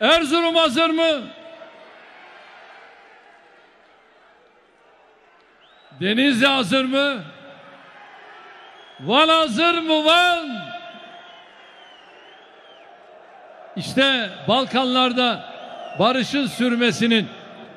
Erzurum hazır mı? Denizli hazır mı? Van hazır mı Van? İşte Balkanlarda barışın sürmesinin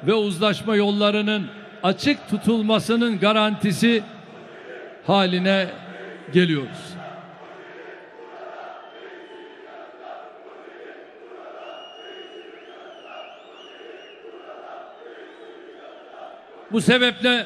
ve uzlaşma yollarının açık tutulmasının garantisi haline geliyoruz. Bu sebeple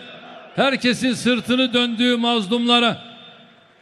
herkesin sırtını döndüğü mazlumlara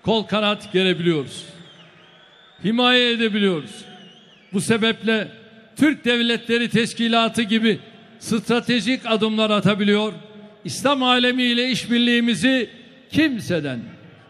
kol kanat gerebiliyoruz. Himaye edebiliyoruz. Bu sebeple Türk Devletleri Teşkilatı gibi stratejik adımlar atabiliyor. İslam alemiyle işbirliğimizi kimseden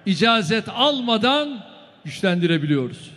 icazet almadan güçlendirebiliyoruz.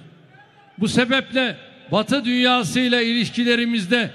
Bu sebeple Batı dünyasıyla ilişkilerimizde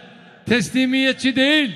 teslimiyetçi değil,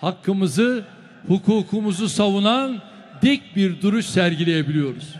hakkımızı, hukukumuzu savunan dik bir duruş sergileyebiliyoruz.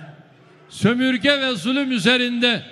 Sömürge ve zulüm üzerinde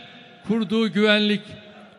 kurduğu güvenlik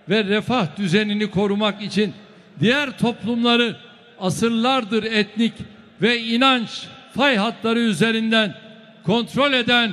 ve refah düzenini korumak için diğer toplumları asırlardır etnik ve inanç fay hatları üzerinden kontrol eden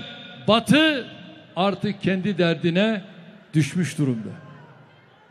Batı artık kendi derdine düşmüş durumda.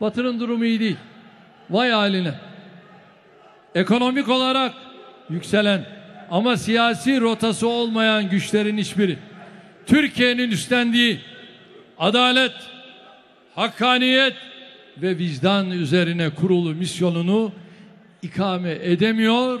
Batı'nın durumu iyi değil. Vay haline. Ekonomik olarak yükselen ama siyasi rotası olmayan güçlerin hiçbiri Türkiye'nin üstlendiği adalet, hakkaniyet ve vicdan üzerine kurulu misyonunu ikame edemiyor,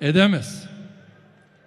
edemez.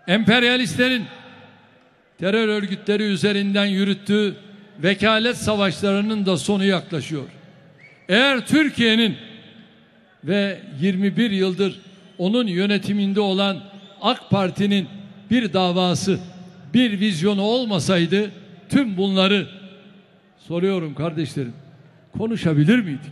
Emperyalistlerin terör örgütleri üzerinden yürüttüğü vekalet savaşlarının da sonu yaklaşıyor. Eğer Türkiye'nin ve 21 yıldır onun yönetiminde olan AK Parti'nin bir davası, bir vizyonu olmasaydı tüm bunları soruyorum kardeşlerim konuşabilir miydik?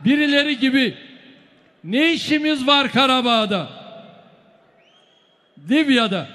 Birileri gibi ne işimiz var Karabağ'da? Libya'da,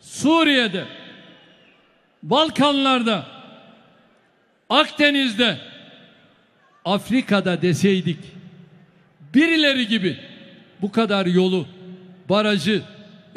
Suriye'de, Balkanlarda, Akdeniz'de, Afrika'da deseydik birileri gibi bu kadar yolu, barajı,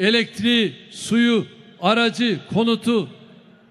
elektriği, suyu, aracı, konutu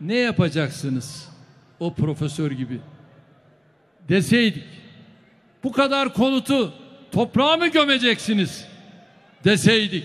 ne yapacaksınız? O profesör gibi deseydik bu kadar konutu toprağa mı gömeceksiniz deseydik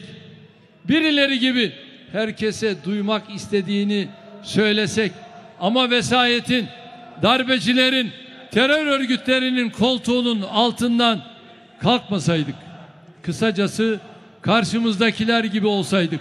birileri gibi herkese duymak istediğini söylesek ama vesayetin darbecilerin terör örgütlerinin koltuğunun altından kalkmasaydık kısacası karşımızdakiler gibi olsaydık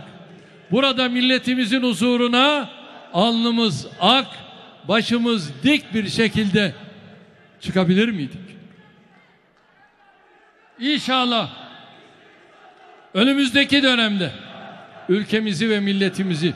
burada milletimizin huzuruna alnımız ak başımız dik bir şekilde çıkabilir miydik? İnşallah önümüzdeki dönemde ülkemizi ve milletimizi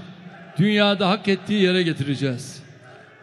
dünyada hak ettiği yere getireceğiz.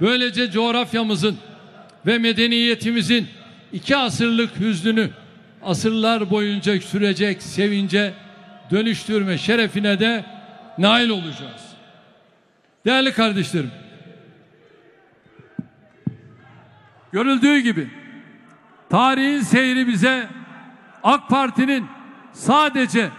Böylece coğrafyamızın ve medeniyetimizin iki asırlık hüznünü asırlar boyunca sürecek sevince dönüştürme şerefine de nail olacağız. Değerli kardeşlerim, görüldüğü gibi tarihin seyri bize AK Parti'nin sadece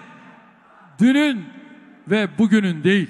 dünün ve bugünün değil,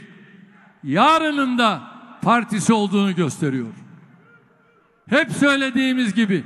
yarının da partisi olduğunu gösteriyor. Hep söylediğimiz gibi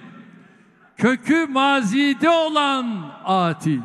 kökü mazide olan ati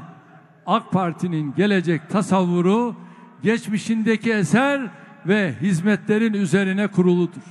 AK Parti'nin gelecek tasavvuru geçmişindeki eser ve hizmetlerin üzerine kuruludur.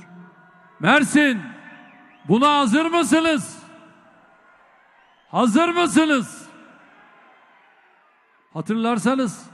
Mersin buna hazır mısınız? Hazır mısınız? Hatırlarsanız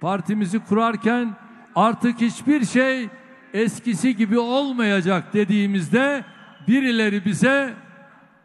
partimizi kurarken artık hiçbir şey eskisi gibi olmayacak dediğimizde birileri bize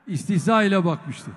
istihza ile bakmıştı.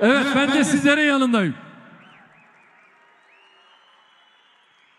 Evet ben de sizlerin yanındayım.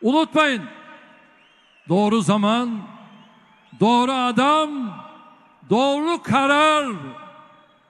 Unutmayın. Doğru zaman, doğru adam, doğru karar.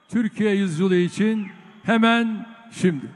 Türkiye yüzyılı için hemen şimdi.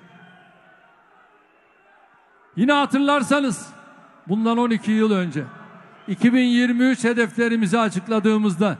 Yine hatırlarsanız bundan 12 yıl önce 2023 hedeflerimizi açıkladığımızda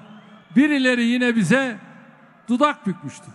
birileri yine bize dudak bükmüştü.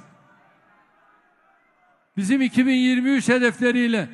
Bizim 2023 hedefleriyle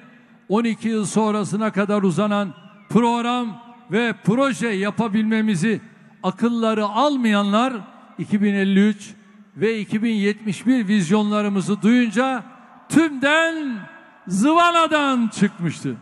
12 yıl sonrasına kadar uzanan program ve proje yapabilmemizi akılları almayanlar 2053 ve 2071 vizyonlarımızı duyunca tümden zıvanadan çıkmıştı.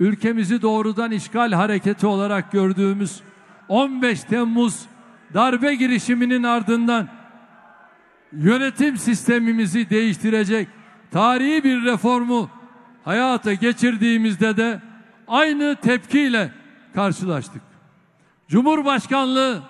Ülkemizi doğrudan işgal hareketi olarak gördüğümüz 15 Temmuz darbe girişiminin ardından yönetim sistemimizi değiştirecek tarihi bir reformu hayata geçirdiğimizde de aynı tepkiyle karşılaştık. Cumhurbaşkanlığı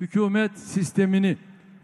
hükümet sistemini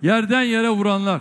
yerden yere vuranlar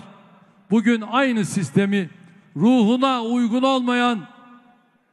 bugün aynı sistemi ruhuna uygun olmayan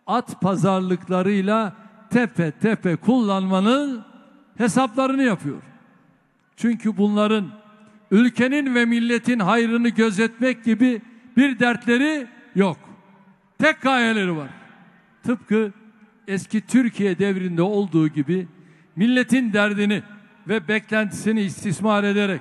at pazarlıklarıyla tepe tepe kullanmanın hesaplarını yapıyor. Çünkü bunların ülkenin ve milletin hayrını gözetmek gibi bir dertleri yok. Tek gayeleri var. Tıpkı eski Türkiye devrinde olduğu gibi milletin derdini ve beklentisini istismar ederek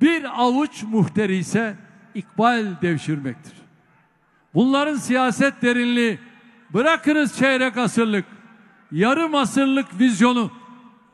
bir avuç muhteri ise ikbal devşirmektir. Bunların siyaset derinliği bırakınız çeyrek asırlık, yarım asırlık vizyonu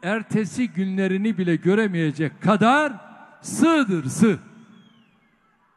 ertesi günlerini bile göremeyecek kadar sığdır sığ.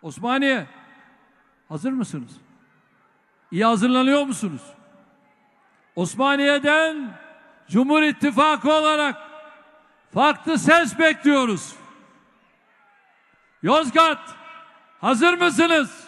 Osmaniye hazır mısınız? İyi hazırlanıyor musunuz? Osmaniye'den Cumhur İttifakı olarak farklı ses bekliyoruz. Yozgat hazır mısınız?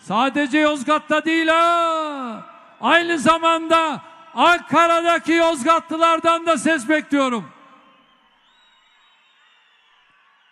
Sadece Yozgat'ta değil ha. Aynı zamanda Ankara'daki Yozgatlılardan da ses bekliyorum.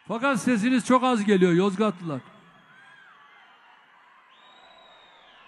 Fakat sesiniz çok az geliyor Yozgatlılar.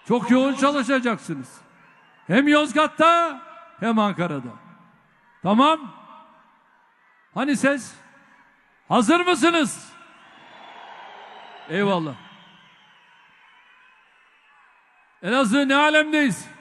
Çok yoğun çalışacaksınız. Hem Yozgat'ta hem Ankara'da. Tamam? Hani ses? Hazır mısınız? Eyvallah. Elazığ ne alemdeyiz?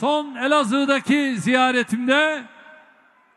Son Elazığ'daki ziyaretimde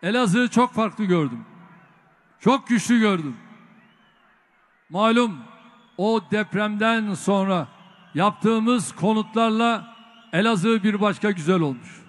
Elazığ'ı çok farklı gördüm. Çok güçlü gördüm. Malum o depremden sonra yaptığımız konutlarla Elazığ bir başka güzel olmuş.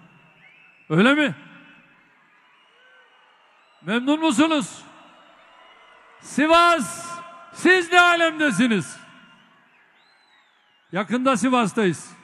Öyle mi? Memnun musunuz? Sivas, siz ne alemdesiniz? Yakında Sivas'tayız.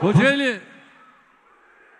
Kocaeli.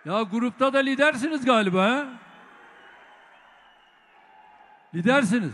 Ya grupta da lidersiniz galiba ha? Lidersiniz.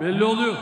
Belli oluyor.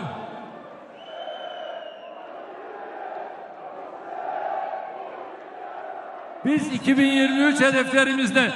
Biz 2023 hedeflerimizde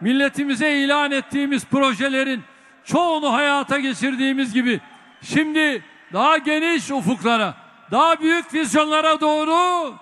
milletimize ilan ettiğimiz projelerin çoğunu hayata geçirdiğimiz gibi şimdi daha geniş ufuklara, daha büyük vizyonlara doğru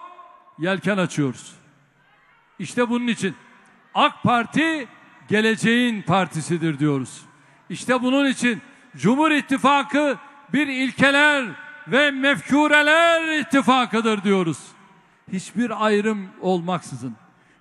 yelken açıyoruz. İşte bunun için AK Parti geleceğin partisidir diyoruz. İşte bunun için Cumhur İttifakı bir ilkeler ve mefkureler ittifakıdır diyoruz. Hiçbir ayrım olmaksızın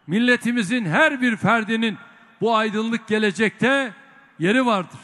milletimizin her bir ferdinin bu aydınlık gelecekte yeri vardır.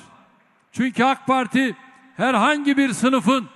Çünkü AK Parti herhangi bir sınıfın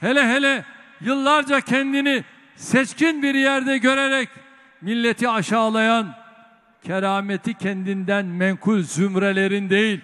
hele hele yıllarca kendini seçkin bir yerde görerek milleti aşağılayan kerameti kendinden menkul zümrelerin değil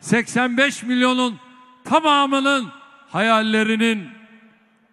85 milyonun tamamının hayallerinin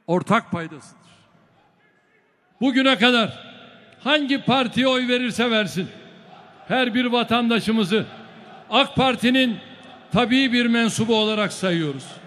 ortak paydasıdır. Bugüne kadar hangi partiye oy verirse versin her bir vatandaşımızı AK Parti'nin tabii bir mensubu olarak sayıyoruz.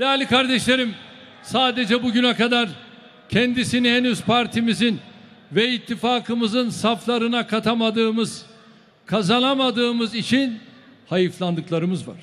Değerli kardeşlerim, sadece bugüne kadar kendisini henüz partimizin ve ittifakımızın saflarına katamadığımız, kazanamadığımız için hayıflandıklarımız var.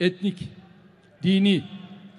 Etnik, dini,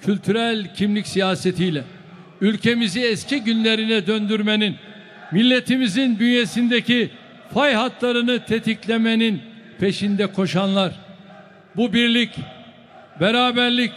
kültürel kimlik siyasetiyle ülkemizi eski günlerine döndürmenin, milletimizin bünyesindeki fay hatlarını tetiklemenin peşinde koşanlar, bu birlik, beraberlik,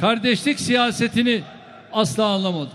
kardeşlik siyasetini asla anlamadı.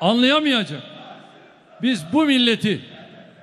Anlayamayacak. Biz bu milleti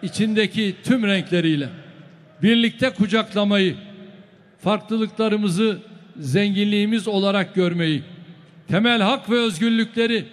içindeki tüm renkleriyle birlikte kucaklamayı, farklılıklarımızı zenginliğimiz olarak görmeyi, temel hak ve özgürlükleri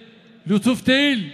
lütuf değil,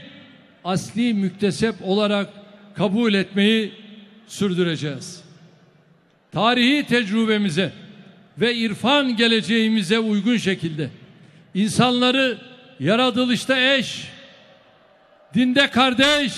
asli müktesep olarak kabul etmeyi sürdüreceğiz. Tarihi tecrübemize ve irfan geleceğimize uygun şekilde insanları yaratılışta eş, dinde kardeş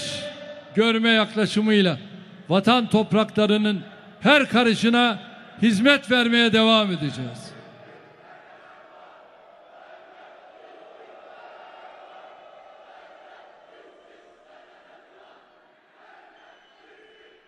görme yaklaşımıyla vatan topraklarının her karışına hizmet vermeye devam edeceğiz.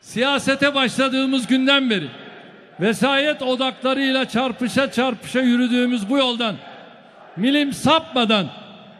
Siyasete başladığımız günden beri vesayet odaklarıyla çarpışa çarpışa yürüdüğümüz bu yoldan milim sapmadan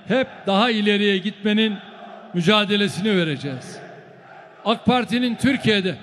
hep daha ileriye gitmenin mücadelesini vereceğiz. AK Parti'nin Türkiye'de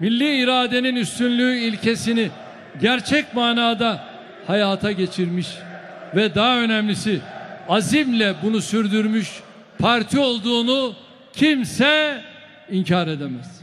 milli iradenin üstünlüğü ilkesini gerçek manada hayata geçirmiş ve daha önemlisi azimle bunu sürdürmüş parti olduğunu kimse inkar edemez.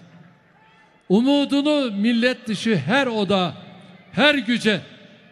Umudunu millet dışı her oda, her güce,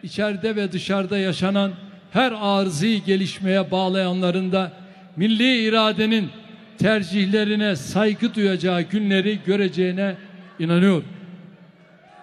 içeride ve dışarıda yaşanan her arzi gelişmeye bağlayanların da milli iradenin tercihlerine saygı duyacağı günleri göreceğine inanıyorum.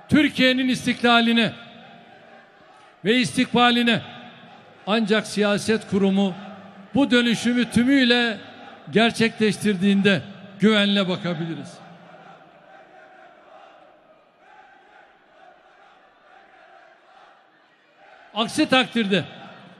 Türkiye'nin istiklaline ve istikbaline ancak siyaset kurumu bu dönüşümü tümüyle gerçekleştirdiğinde güvenle bakabiliriz. Aksi takdirde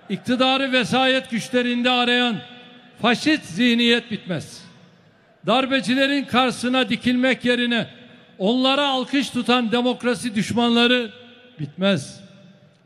iktidarı vesayet güçlerinde arayan faşist zihniyet bitmez. Darbecilerin karşısına dikilmek yerine onlara alkış tutan demokrasi düşmanları bitmez.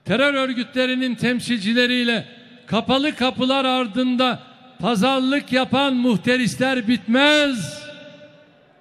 Terör örgütlerinin temsilcileriyle kapalı kapılar ardında pazarlık yapan muhterisler bitmez.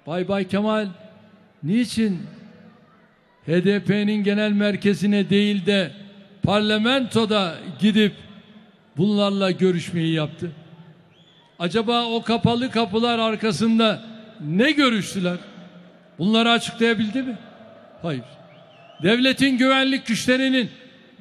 Bay Bay Kemal niçin HDP'nin genel merkezine değil de parlamentoda gidip bunlarla görüşmeyi yaptı. Acaba o kapalı kapılar arkasında ne görüştüler? Bunları açıklayabildi mi? Hayır. Devletin güvenlik güçlerinin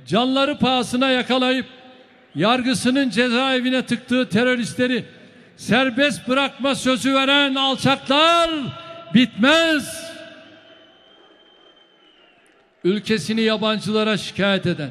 canları pahasına yakalayıp yargısının cezaevine tıktığı teröristleri serbest bırakma sözü veren alçaklar bitmez. Ülkesini yabancılara şikayet eden,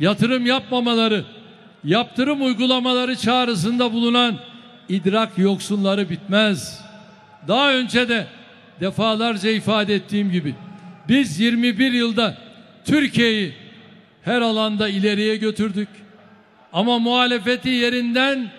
yatırım yapmamaları, yaptırım uygulamaları çağrısında bulunan idrak yoksunları bitmez. Daha önce de defalarca ifade ettiğim gibi biz 21 yılda Türkiye'yi her alanda ileriye götürdük. Ama muhalefeti yerinden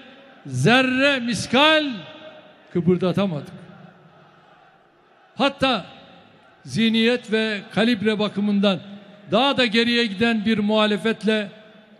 zerre miskal kıpırdatamadık. Hatta zihniyet ve kalibre bakımından daha da geriye giden bir muhalefetle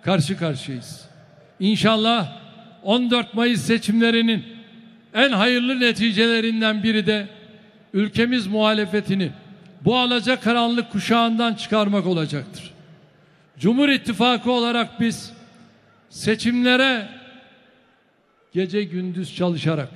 karşı karşıyayız. İnşallah 14 Mayıs seçimlerinin en hayırlı neticelerinden biri de ülkemiz muhalefetini bu alacak karanlık kuşağından çıkarmak olacaktır. Cumhur İttifakı olarak biz seçimlere gece gündüz çalışarak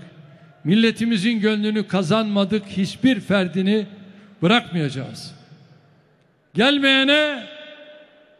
milletimizin gönlünü kazanmadık hiçbir ferdini bırakmayacağız. Gelmeyene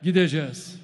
gideceğiz.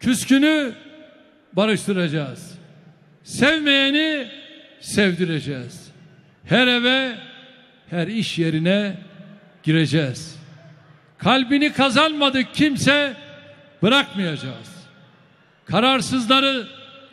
Küskünü barıştıracağız. Sevmeyeni sevdireceğiz. Her eve, her iş yerine gireceğiz. Kalbini kazanmadık kimse bırakmayacağız. Kararsızları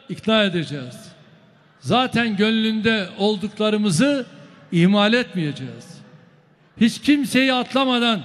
ikna edeceğiz. Zaten gönlünde olduklarımızı ihmal etmeyeceğiz. Hiç kimseyi atlamadan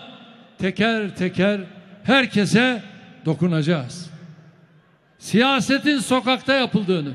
teker teker herkese dokunacağız. Siyasetin sokakta yapıldığını,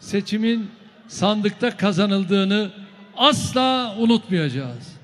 seçimin sandıkta kazanıldığını asla unutmayacağız.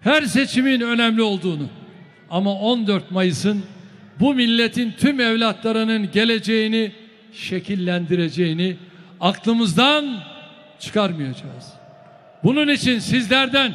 Her seçimin önemli olduğunu ama 14 Mayıs'ın bu milletin tüm evlatlarının geleceğini şekillendireceğini aklımızdan çıkarmayacağız. Bunun için sizlerden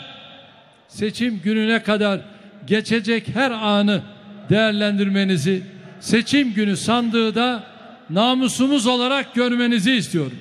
seçim gününe kadar geçecek her anı değerlendirmenizi, seçim günü sandığı da namusumuz olarak görmenizi istiyorum.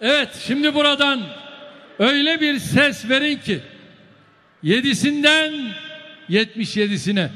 Evet, şimdi buradan öyle bir ses verin ki yedisinden 77'sine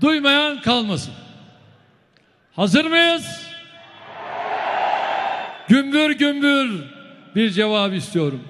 duymayan kalmasın. Hazır mıyız? Gümbür gümbür bir cevap istiyorum.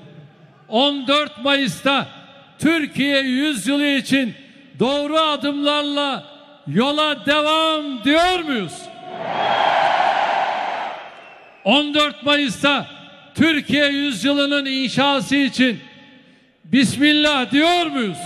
14 Mayıs'ta Türkiye yüzyılı için doğru adımlarla yola devam diyor muyuz? 14 Mayıs'ta Türkiye yüzyılının inşası için Bismillah diyor muyuz?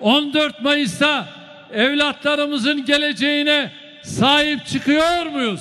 14 Mayıs'ta evlatlarımızın geleceğine sahip çıkıyor muyuz?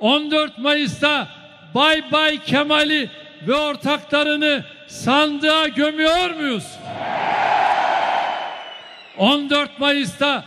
14 Mayıs'ta Bay Bay Kemal'i ve ortaklarını sandığa gömüyor muyuz? 14 Mayıs'ta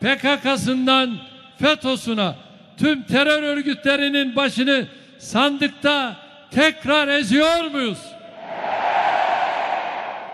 PKK'sından FETÖ'süne tüm terör örgütlerinin başını sandıkta tekrar eziyor muyuz?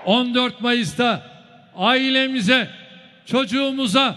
14 Mayıs'ta ailemize, çocuğumuza,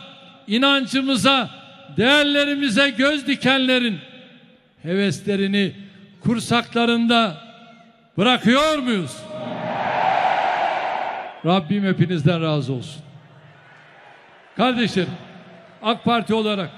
inancımıza, değerlerimize göz dikenlerin heveslerini kursaklarında bırakıyor muyuz? Rabbim hepinizden razı olsun. Kardeşlerim, AK Parti olarak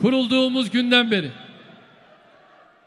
kurulduğumuz günden beri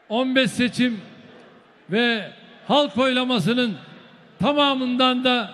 15 seçim ve halk oylamasının tamamından da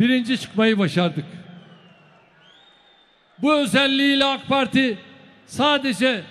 birinci çıkmayı başardık. Bu özelliğiyle AK Parti sadece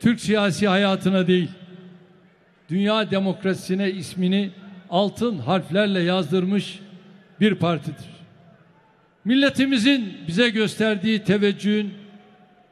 Türk siyasi hayatına değil, dünya demokrasisine ismini altın harflerle yazdırmış bir partidir. Milletimizin bize gösterdiği teveccühün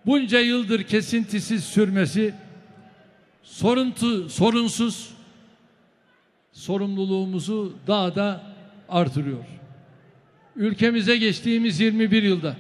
bunca yıldır kesintisiz sürmesi soruntu, sorunsuz sorumluluğumuzu daha da artırıyor. Ülkemize geçtiğimiz 21 yılda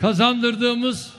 kazandırdığımız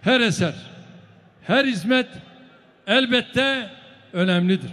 her eser, her hizmet elbette önemlidir.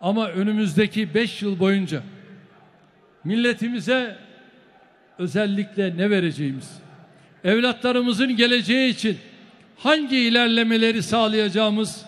Ama önümüzdeki 5 yıl boyunca milletimize özellikle ne vereceğimiz, evlatlarımızın geleceği için hangi ilerlemeleri sağlayacağımız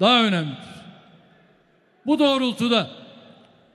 daha önemlidir. Bu doğrultuda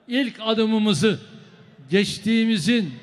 ilk adımımızı geçtiğimizin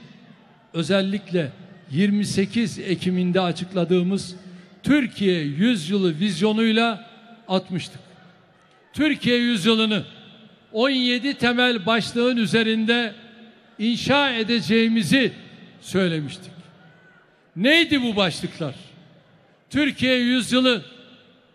özellikle 28 Ekim'inde açıkladığımız Türkiye Yüzyılı vizyonuyla atmıştık. Türkiye Yüzyılı'nı 17 temel başlığın üzerinde inşa edeceğimizi söylemiştik. Neydi bu başlıklar? Türkiye yüzyılı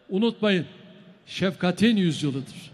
unutmayın şefkatin yüzyılıdır.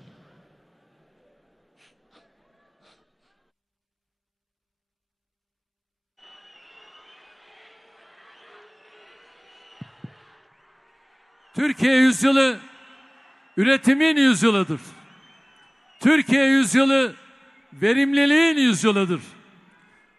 Türkiye yüzyılı üretimin yüzyılıdır. Türkiye yüzyılı verimliliğin yüzyılıdır.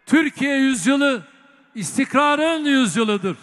Türkiye yüzyılı istikrarın yüzyılıdır.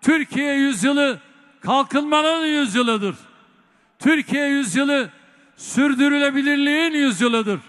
Türkiye yüzyılı kalkınmanın yüzyılıdır. Türkiye yüzyılı sürdürülebilirliğin yüzyılıdır.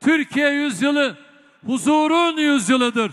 Türkiye yüzyılı huzurun yüzyılıdır.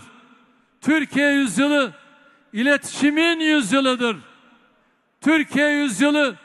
Türkiye yüzyılı iletişimin yüzyılıdır. Türkiye yüzyılı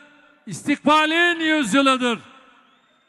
istikbalin yüzyılıdır.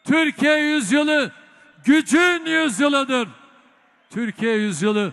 Türkiye yüzyılı gücün yüzyılıdır. Türkiye yüzyılı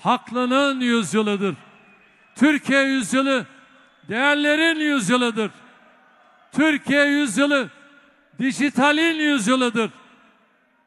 haklının yüzyılıdır. Türkiye yüzyılı değerlerin yüzyılıdır. Türkiye yüzyılı dijitalin yüzyılıdır.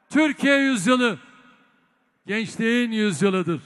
Türkiye yüzyılı gençliğin yüzyılıdır.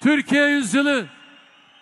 Türkiye yüzyılı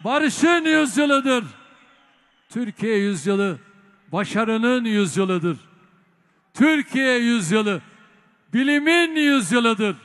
barışın yüzyılıdır. Türkiye yüzyılı başarının yüzyılıdır. Türkiye yüzyılı bilimin yüzyılıdır.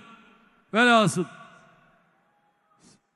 Velhasıl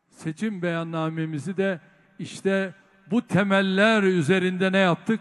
seçim beyannamemizi de işte bu temeller üzerinde ne yaptık?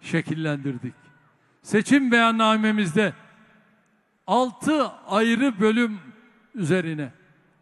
Şekillendirdik. Seçim beyannamemizde altı ayrı bölüm üzerine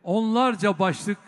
onlarca başlık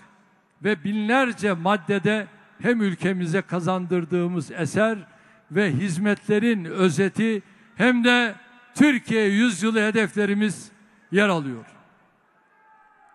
ve binlerce maddede hem ülkemize kazandırdığımız eser ve hizmetlerin özeti hem de Türkiye yüzyılı hedeflerimiz yer alıyor.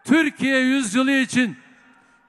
Türkiye yüzyılı için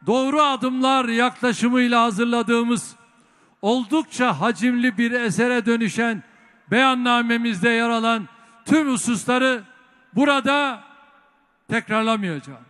doğru adımlar yaklaşımıyla hazırladığımız oldukça hacimli bir esere dönüşen beyannamemizde yer alan tüm hususları burada tekrarlamayacağım.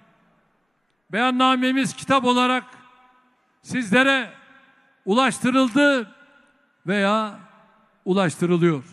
Beyannamemiz kitap olarak sizlere ulaştırıldı veya ulaştırılıyor.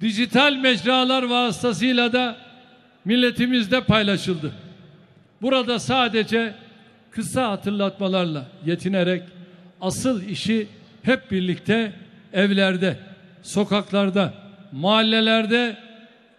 Dijital mecralar vasıtasıyla da milletimizde paylaşıldı. Burada sadece kısa hatırlatmalarla yetinerek asıl işi hep birlikte evlerde, sokaklarda, mahallelerde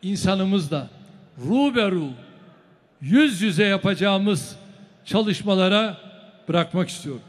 insanımızla ruberu yüz yüze yapacağımız çalışmalara bırakmak istiyorum.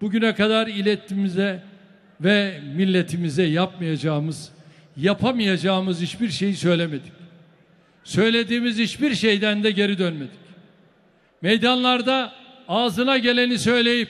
Bugüne kadar iletimize ve milletimize yapmayacağımız, yapamayacağımız hiçbir şeyi söylemedik. Söylediğimiz hiçbir şeyden de geri dönmedik. Meydanlarda ağzına geleni söyleyip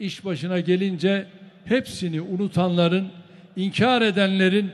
iş başına gelince hepsini unutanların, inkar edenlerin,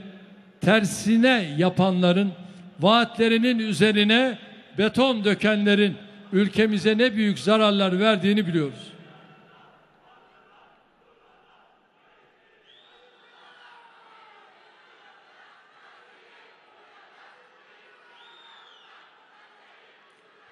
tersine yapanların, vaatlerinin üzerine beton dökenlerin ülkemize ne büyük zararlar verdiğini biliyoruz.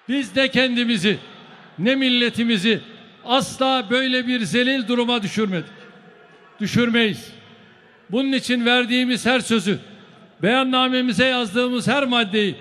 Biz de kendimizi ne milletimizi asla böyle bir zelil duruma düşürmedik. Düşürmeyiz. Bunun için verdiğimiz her sözü, beyannamemize yazdığımız her maddeyi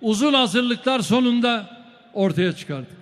uzun hazırlıklar sonunda ortaya çıkardık.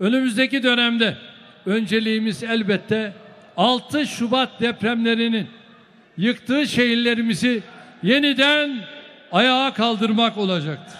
Önümüzdeki dönemde önceliğimiz elbette 6 Şubat depremlerinin yıktığı şehirlerimizi yeniden ayağa kaldırmak olacaktır.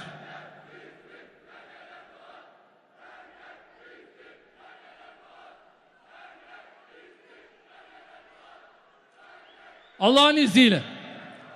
Allah'ın izniyle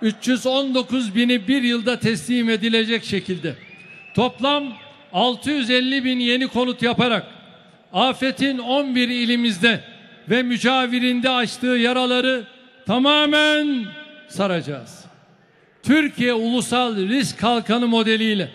319 bini bir yılda teslim edilecek şekilde toplam 650 bin yeni konut yaparak afetin 11 ilimizde ve mücavirinde açtığı yaraları tamamen saracağız. Türkiye Ulusal Risk Kalkanı modeliyle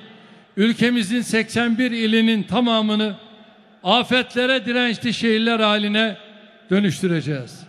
ülkemizin 81 ilinin tamamını afetlere dirençli şehirler haline dönüştüreceğiz.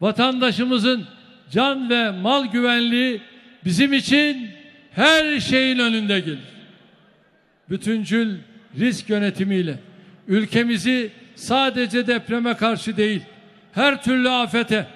Vatandaşımızın can ve mal güvenliği bizim için her şeyin önünde gelir. Bütüncül risk yönetimiyle ülkemizi sadece depreme karşı değil, her türlü afete,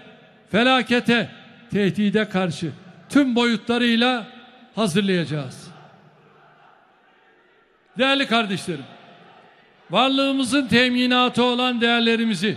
felakete, tehdide karşı tüm boyutlarıyla hazırlayacağız. Değerli kardeşlerim, varlığımızın teminatı olan değerlerimizi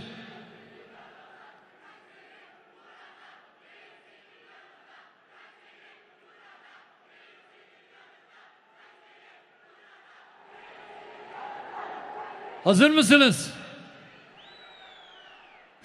Hazır mısınız?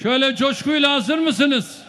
Şöyle coşkuyla hazır mısınız?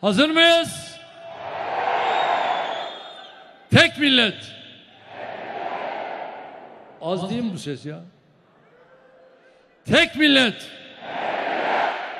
Hazır mıyız? Tek millet. Az değil mi bu ses ya? Tek millet.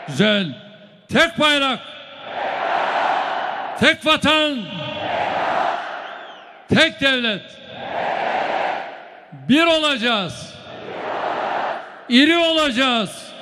Güzel. Tek bayrak. Tek vatan. Tek devlet. Bir olacağız. İri olacağız.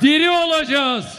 Diri olacağız.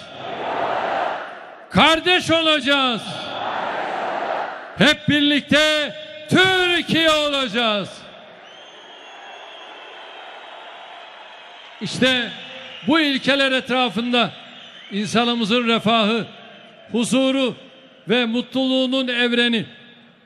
Kardeş olacağız. Hep birlikte Türkiye olacağız. İşte bu ilkeler etrafında insanımızın refahı, huzuru ve mutluluğunun evreni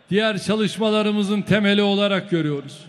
diğer çalışmalarımızın temeli olarak görüyoruz.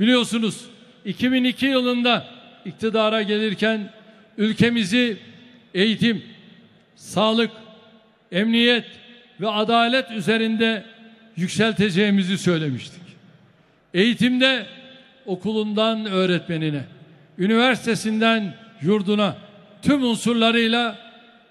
Biliyorsunuz 2002 yılında iktidara gelirken ülkemizi eğitim, sağlık, emniyet ve adalet üzerinde yükselteceğimizi söylemiştik. Eğitimde okulundan öğretmenine, üniversitesinden yurduna tüm unsurlarıyla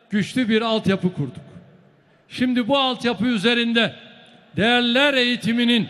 güçlü bir altyapı kurduk. Şimdi bu altyapı üzerinde değerler eğitiminin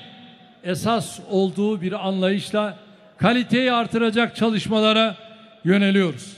esas olduğu bir anlayışla kaliteyi artıracak çalışmalara yöneliyoruz.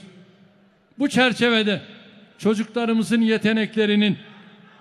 Bu çerçevede çocuklarımızın yeteneklerinin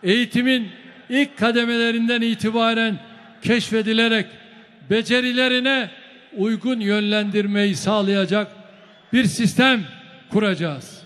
eğitimin ilk kademelerinden itibaren keşfedilerek becerilerine uygun yönlendirmeyi sağlayacak bir sistem kuracağız.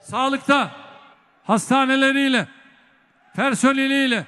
Sağlıkta hastaneleriyle, personeliyle,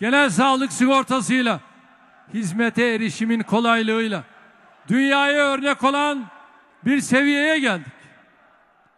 genel sağlık sigortasıyla, hizmete erişimin kolaylığıyla dünyaya örnek olan bir seviyeye geldik.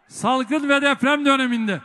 Salgın ve deprem döneminde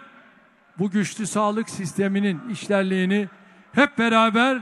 bu güçlü sağlık sisteminin işlerliğini hep beraber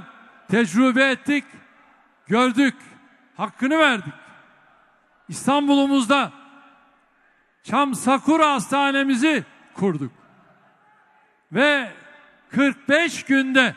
tecrübe ettik, gördük, hakkını verdik. İstanbul'umuzda Çam Sakura Hastanemizi kurduk. Ve 45 günde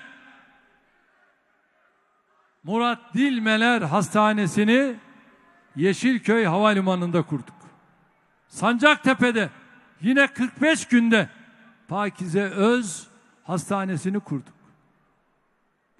Murat Dilmeler Hastanesi'ni Yeşilköy Havalimanı'nda kurduk. Sancaktepe'de yine 45 günde Pakize Öz Hastanesi'ni kurduk.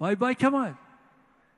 Bay Bay Kemal,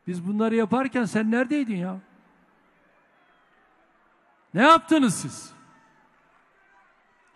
biz bunları yaparken sen neredeydin ya? Ne yaptınız siz?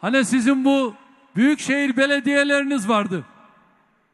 Hani sizin bu büyükşehir belediyeleriniz vardı.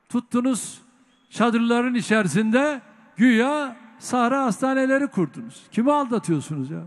Tuttunuz çadırların içerisinde güya sahra hastaneleri kurdunuz. Kimi aldatıyorsunuz ya?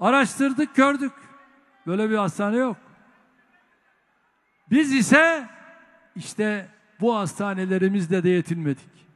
Araştırdık gördük. Böyle bir hastane yok. Biz ise işte bu hastanelerimizle de yetinmedik.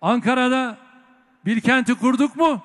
Ankara'da bir kenti kurduk mu?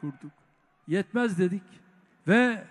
Kurduk. Yetmez dedik. Ve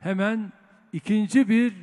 hemen ikinci bir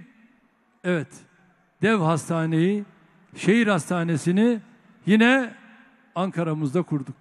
evet dev hastaneyi şehir hastanesini yine Ankara'mızda kurduk.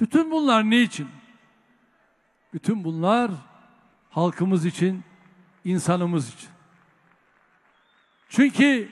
Bütün bunlar ne için? Bütün bunlar halkımız için, insanımız için. Çünkü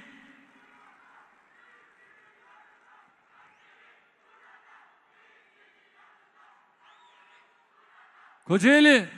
Kocaeli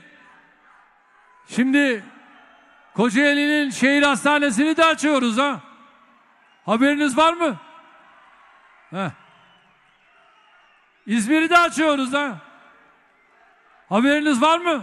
Şimdi Kocaeli'nin şehir hastanesini de açıyoruz ha. Haberiniz var mı? Heh. İzmir'i de açıyoruz ha. Haberiniz var mı?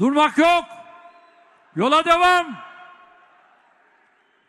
Durmak yok. Yola devam.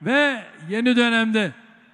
Ve yeni dönemde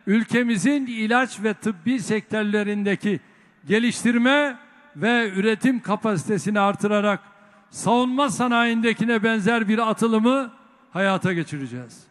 ülkemizin ilaç ve tıbbi sektörlerindeki geliştirme ve üretim kapasitesini artırarak savunma sanayindekine benzer bir atılımı hayata geçireceğiz.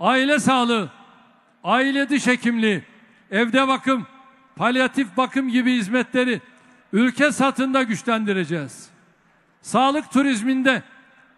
Aile sağlığı, aile diş hekimliği, evde bakım, palyatif bakım gibi hizmetleri ülke satında güçlendireceğiz. Sağlık turizminde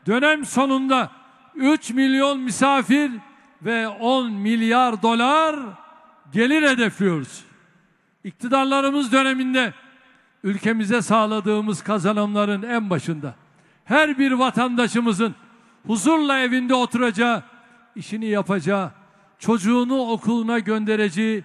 dönem sonunda 3 milyon misafir ve 10 milyar dolar gelir hedefliyoruz. İktidarlarımız döneminde ülkemize sağladığımız kazanımların en başında her bir vatandaşımızın huzurla evinde oturacağı, işini yapacağı, çocuğunu okuluna göndereceği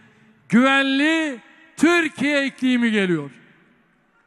güvenli Türkiye iklimi geliyor.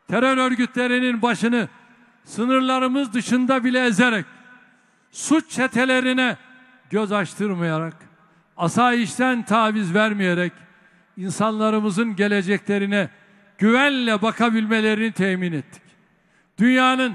Terör örgütlerinin başını sınırlarımız dışında bile ezerek, suç çetelerine göz açtırmayarak, asayişten taviz vermeyerek, insanlarımızın geleceklerine güvenle bakabilmelerini temin ettik. Dünyanın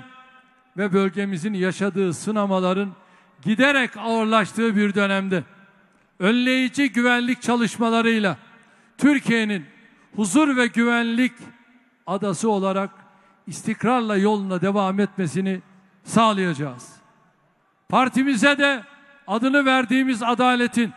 ve bölgemizin yaşadığı sınamaların giderek ağırlaştığı bir dönemde önleyici güvenlik çalışmalarıyla Türkiye'nin huzur ve güvenlik adası olarak istikrarla yoluna devam etmesini sağlayacağız. Partimize de adını verdiğimiz adaletin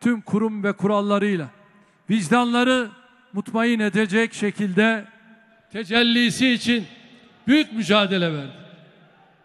tüm kurum ve kurallarıyla vicdanları mutmain edecek şekilde tecellisi için büyük mücadele verdi.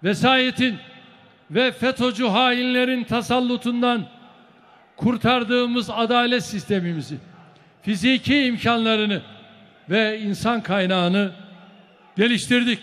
Vesayetin ve FETÖ'cü hainlerin tasallutundan kurtardığımız adalet sistemimizi, fiziki imkanlarını ve insan kaynağını geliştirdik.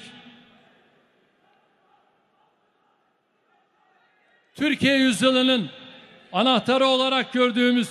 Türkiye yüzyılının anahtarı olarak gördüğümüz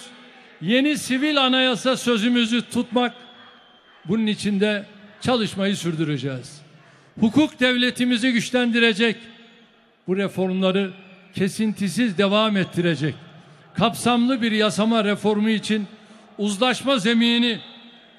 yeni sivil anayasa sözümüzü tutmak, bunun içinde çalışmayı sürdüreceğiz. Hukuk devletimizi güçlendirecek, bu reformları kesintisiz devam ettirecek, kapsamlı bir yasama reformu için uzlaşma zeminini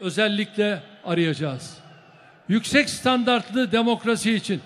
özellikle arayacağız. Yüksek standartlı demokrasi için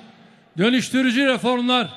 dönüştürücü reformlar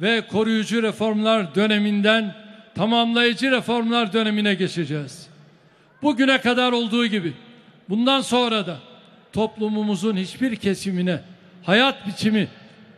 ve koruyucu reformlar döneminden tamamlayıcı reformlar dönemine geçeceğiz. Bugüne kadar olduğu gibi bundan sonra da toplumumuzun hiçbir kesimine hayat biçimi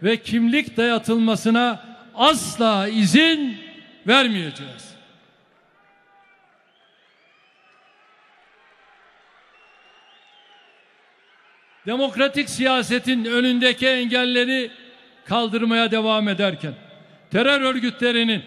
ve kimlik dayatılmasına asla izin vermeyeceğiz. Demokratik siyasetin önündeki engelleri kaldırmaya devam ederken terör örgütlerinin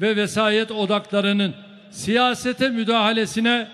ve vesayet odaklarının siyasete müdahalesine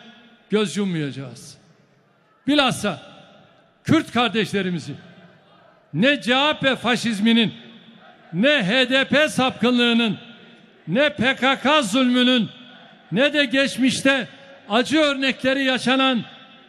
göz yummayacağız. Bilhassa Kürt kardeşlerimizi ne CHP faşizminin ne HDP sapkınlığının ne PKK zulmünün ne de geçmişte acı örnekleri yaşanan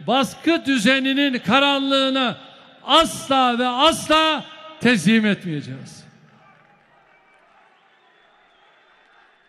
baskı düzeninin karanlığına asla ve asla teslim etmeyeceğiz.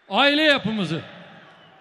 Aile yapımızı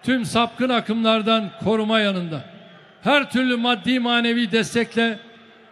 tüm sapkın akımlardan koruma yanında her türlü maddi manevi destekle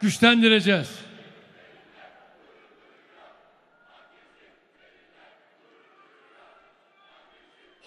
güçlendireceğiz.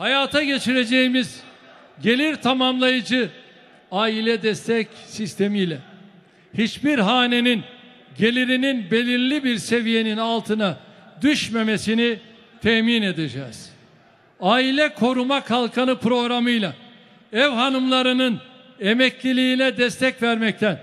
Hayata geçireceğimiz gelir tamamlayıcı aile destek sistemiyle hiçbir hanenin gelirinin belirli bir seviyenin altına düşmemesini temin edeceğiz. Aile koruma kalkanı programıyla ev hanımlarının emekliliğine destek vermekten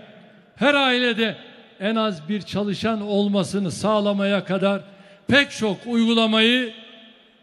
her ailede en az bir çalışan olmasını sağlamaya kadar pek çok uygulamayı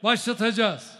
başlatacağız.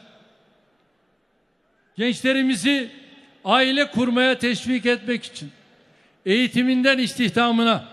Gençlerimizi aile kurmaya teşvik etmek için eğitiminden istihdamına,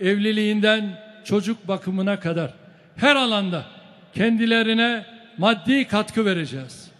evliliğinden çocuk bakımına kadar her alanda kendilerine maddi katkı vereceğiz.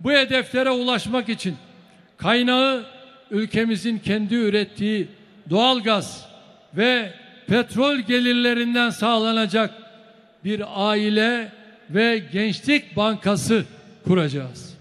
Bu hedeflere ulaşmak için kaynağı ülkemizin kendi ürettiği doğal gaz ve petrol gelirlerinden sağlanacak bir aile ve gençlik bankası kuracağız.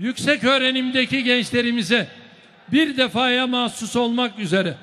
Yüksek öğrenimdeki gençlerimize bir defaya mahsus olmak üzere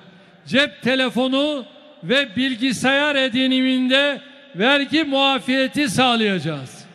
cep telefonu ve bilgisayar ediniminde vergi muafiyeti sağlayacağız.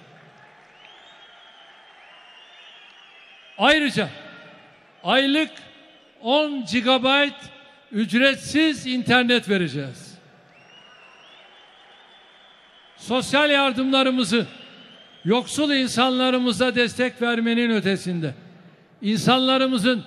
Ayrıca aylık 10 GB ücretsiz internet vereceğiz. Sosyal yardımlarımızı yoksul insanlarımıza destek vermenin ötesinde insanlarımızın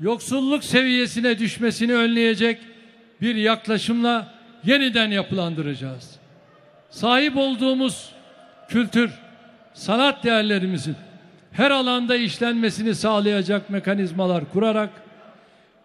yoksulluk seviyesine düşmesini önleyecek bir yaklaşımla yeniden yapılandıracağız. Sahip olduğumuz kültür, sanat değerlerimizin her alanda işlenmesini sağlayacak mekanizmalar kurarak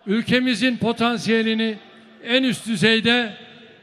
ülkemizin potansiyelini en üst düzeyde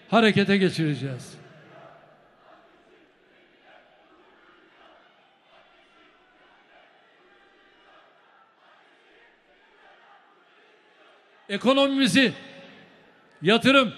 harekete geçireceğiz. Ekonomimizi yatırım,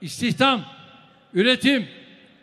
istihdam, üretim,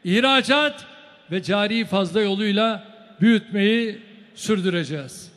ihracat ve cari fazla yoluyla büyütmeyi sürdüreceğiz.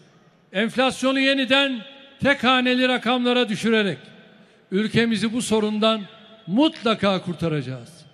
Enflasyonu yeniden tek haneli rakamlara düşürerek ülkemizi bu sorundan mutlaka kurtaracağız.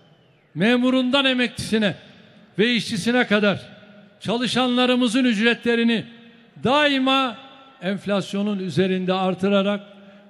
Memurundan emeklisine, ve işçisine kadar çalışanlarımızın ücretlerini daima enflasyonun üzerinde artırarak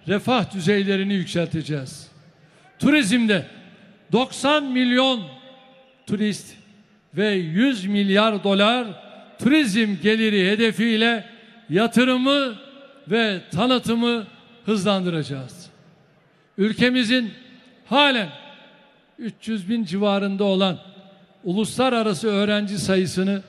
refah düzeylerini yükselteceğiz. Turizmde 90 milyon turist ve 100 milyar dolar turizm geliri hedefiyle yatırımı ve tanıtımı hızlandıracağız. Ülkemizin halen 300 bin civarında olan uluslararası öğrenci sayısını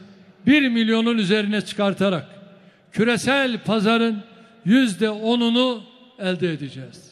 1 milyonun üzerine çıkartarak küresel pazarın yüzde onunu elde edeceğiz.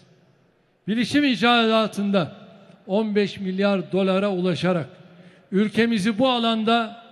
Bilişim icadatında 15 milyar dolara ulaşarak ülkemizi bu alanda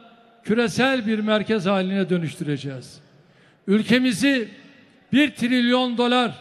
küresel bir merkez haline dönüştüreceğiz. Ülkemizi 1 trilyon dolar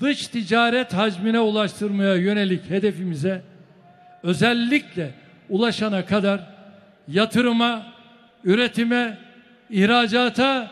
dış ticaret hacmine ulaştırmaya yönelik hedefimize özellikle ulaşana kadar yatırıma, üretime, ihracata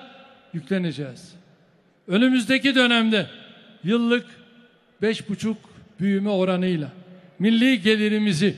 yükleneceğiz. Önümüzdeki dönemde yıllık beş buçuk büyüme oranıyla milli gelirimizi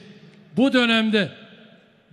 bu dönemde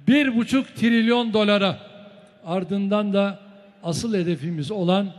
bir buçuk trilyon dolara ardından da asıl hedefimiz olan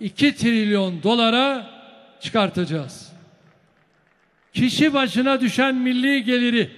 2 trilyon dolara çıkartacağız. Kişi başına düşen milli geliri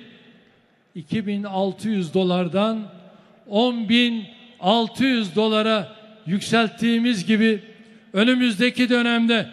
2600 dolardan 10600 dolara yükselttiğimiz gibi önümüzdeki dönemde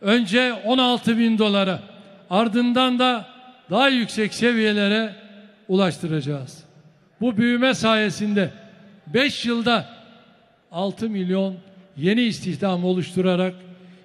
önce 16 bin dolara ardından da daha yüksek seviyelere ulaştıracağız. Bu büyüme sayesinde 5 yılda 6 milyon yeni istihdam oluşturarak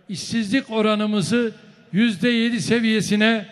işsizlik oranımızı yüzde yedi seviyesine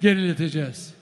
gerileteceğiz.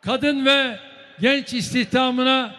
Kadın ve genç istihdamına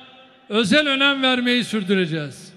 özel önem vermeyi sürdüreceğiz.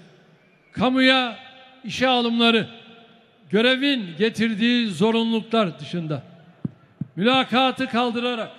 Kamuya işe alımları görevin getirdiği zorunluluklar dışında mülakatı kaldırarak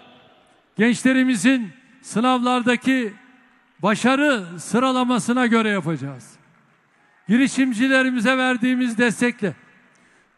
gençlerimizin sınavlardaki başarı sıralamasına göre yapacağız. Girişimcilerimize verdiğimiz destekle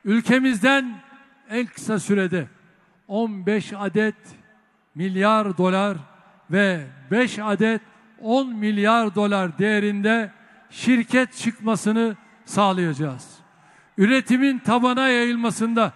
ülkemizden en kısa sürede 15 adet milyar dolar ve 5 adet 10 milyar dolar değerinde şirket çıkmasını sağlayacağız. Üretimin tabana yayılmasında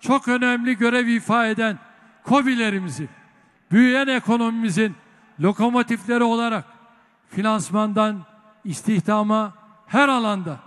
çok önemli görev ifa eden KOBİ'lerimizi büyüyen ekonomimizin lokomotifleri olarak finansmandan istihdama her alanda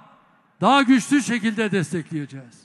daha güçlü şekilde destekleyeceğiz.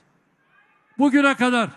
Bugüne kadar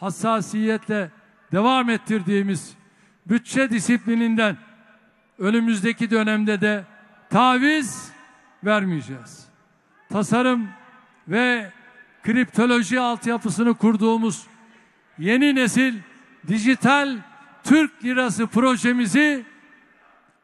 hassasiyetle devam ettirdiğimiz bütçe disiplininden önümüzdeki dönemde de taviz vermeyeceğiz. Tasarım ve kriptoloji altyapısını kurduğumuz yeni nesil dijital Türk lirası projemizi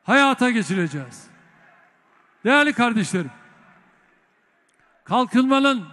hayata geçireceğiz. Değerli kardeşlerim, kalkınmanın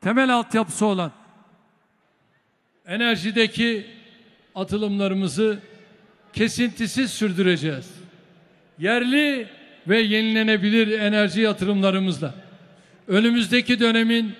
temel altyapısı olan enerjideki atılımlarımızı kesintisiz sürdüreceğiz. Yerli ve yenilenebilir enerji yatırımlarımızla önümüzdeki dönemin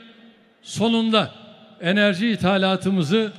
sonunda enerji ithalatımızı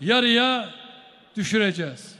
yarıya düşüreceğiz.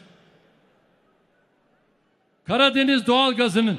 Karadeniz doğalgazının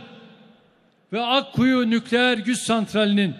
ve Akkuyu nükleer güç santralinin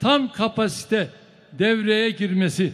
tam kapasite devreye girmesi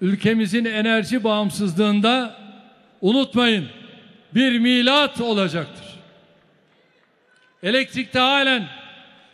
ülkemizin enerji bağımsızlığında unutmayın bir milat olacaktır. Elektrikte halen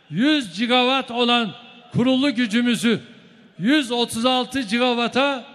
100 gigawatt olan kurulu gücümüzü 136 gigawata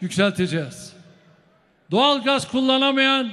yükselteceğiz. Doğal gaz kullanamayan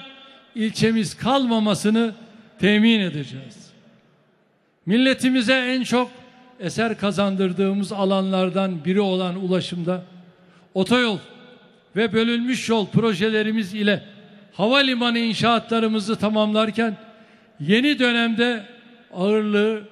ilçemiz kalmamasını temin edeceğiz. Milletimize en çok eser kazandırdığımız alanlardan biri olan ulaşımda otoyol ve bölünmüş yol projelerimiz ile havalimanı inşaatlarımızı tamamlarken yeni dönemde ağırlığı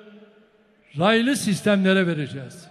raylı sistemlere vereceğiz.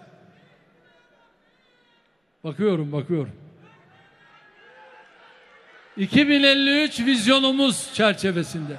Bakıyorum, bakıyorum. 2053 vizyonumuz çerçevesinde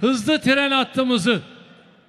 hızlı tren hattımızı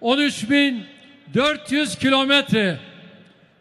13.400 kilometre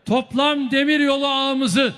toplam demir yolu ağımızı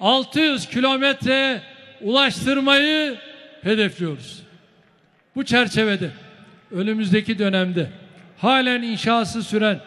600 kilometreye ulaştırmayı hedefliyoruz. Bu çerçevede önümüzdeki dönemde halen inşası süren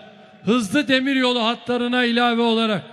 hızlı demiryolu hatlarına ilave olarak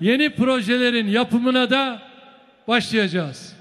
yeni projelerin yapımına da başlayacağız.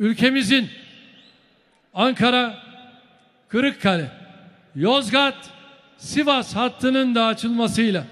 Ülkemizin Ankara, Kırıkkale, Yozgat, Sivas hattının da açılmasıyla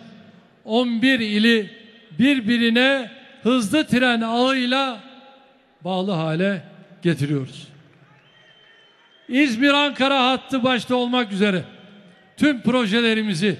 11 ili birbirine hızlı tren ağıyla bağlı hale getiriyoruz. İzmir-Ankara hattı başta olmak üzere tüm projelerimizi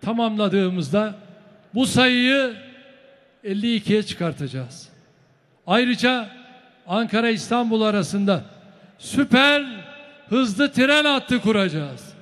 tamamladığımızda bu sayıyı 52'ye çıkartacağız. Ayrıca Ankara-İstanbul arasında süper hızlı tren hattı kuracağız.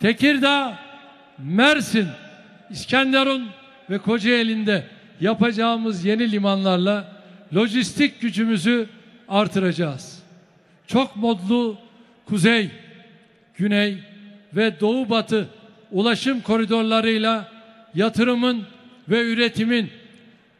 Tekirdağ, Mersin, İskenderun ve Kocaeli'nde yapacağımız yeni limanlarla lojistik gücümüzü artıracağız. Çok modlu kuzey, güney ve doğu batı ulaşım koridorlarıyla yatırımın ve üretimin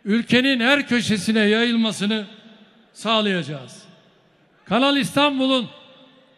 ülkenin her köşesine yayılmasını sağlayacağız. Kanal İstanbul'un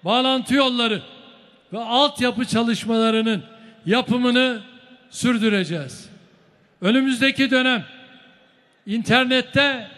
bağlantı yolları ve altyapı çalışmalarının yapımını sürdüreceğiz. Önümüzdeki dönem internette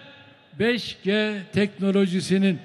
5G teknolojisinin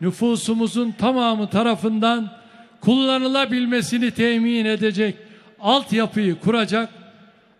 nüfusumuzun tamamı tarafından kullanılabilmesini temin edecek altyapıyı kuracak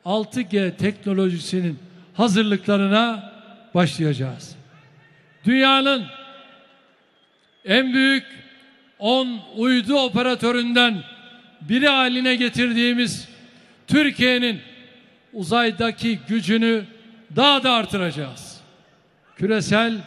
6G teknolojisinin hazırlıklarına başlayacağız. Dünyanın en büyük 10 uydu operatöründen biri haline getirdiğimiz Türkiye'nin uzaydaki gücünü daha da artıracağız. Küresel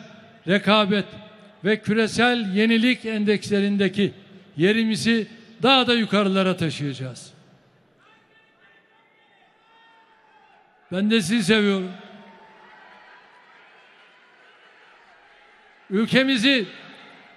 rekabet ve küresel yenilik endekslerindeki yerimizi daha da yukarılara taşıyacağız. Ben de sizi seviyorum. Ülkemizi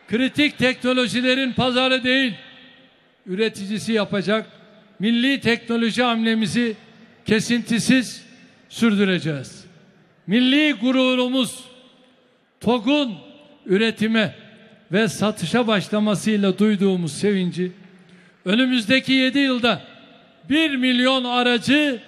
kritik teknolojilerin pazarı değil, üreticisi yapacak milli teknoloji hamlemizi kesintisiz sürdüreceğiz. Milli gururumuz TOG'un üretime ve satışa başlamasıyla duyduğumuz sevinci önümüzdeki 7 yılda 1 milyon aracı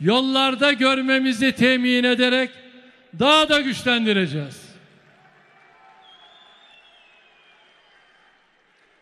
yollarda görmemizi temin ederek daha da güçlendireceğiz.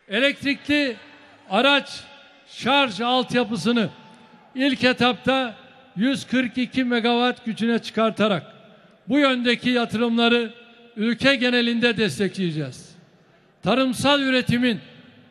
Elektrikli araç şarj altyapısını ilk etapta 142 megawatt gücüne çıkartarak bu yöndeki yatırımları ülke genelinde destekleyeceğiz. Tarımsal üretimin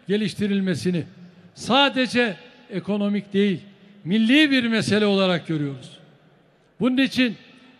geliştirilmesini sadece ekonomik değil, milli bir mesele olarak görüyoruz. Bunun için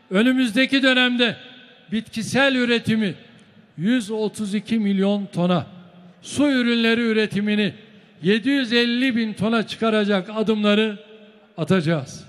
önümüzdeki dönemde bitkisel üretimi 132 milyon tona, su ürünleri üretimini 750 bin tona çıkaracak adımları atacağız.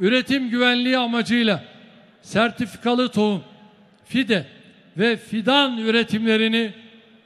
Üretim güvenliği amacıyla sertifikalı tohum, fide ve fidan üretimlerini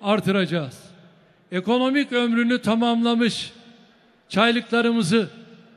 artıracağız. Ekonomik ömrünü tamamlamış çaylıklarımızı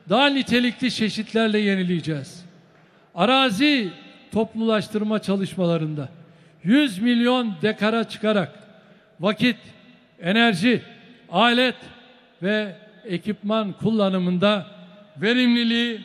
daha nitelikli çeşitlerle yenileyeceğiz. Arazi toplulaştırma çalışmalarında 100 milyon dekara çıkarak vakit, enerji, alet ve ekipman kullanımında verimliliği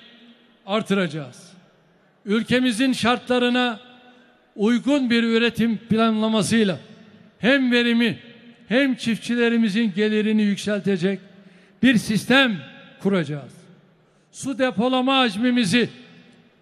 artıracağız. Ülkemizin şartlarına uygun bir üretim planlamasıyla hem verimi hem çiftçilerimizin gelirini yükseltecek bir sistem kuracağız. Su depolama hacmimizi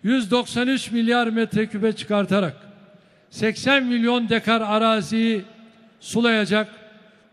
193 milyar metreküpe çıkartarak 80 milyon dekar araziyi sulayacak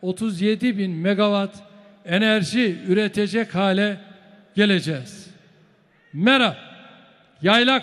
37 bin megawatt enerji üretecek hale geleceğiz. Mera, yaylak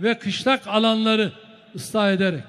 ve kışlak alanları ıslah ederek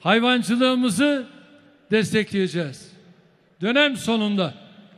hayvancılığımızı destekleyeceğiz. Dönem sonunda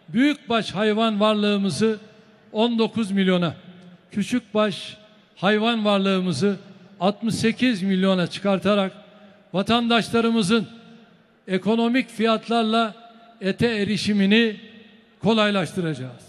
büyükbaş hayvan varlığımızı 19 milyona, küçükbaş hayvan varlığımızı 68 milyona çıkartarak vatandaşlarımızın ekonomik fiyatlarla ete erişimini kolaylaştıracağız.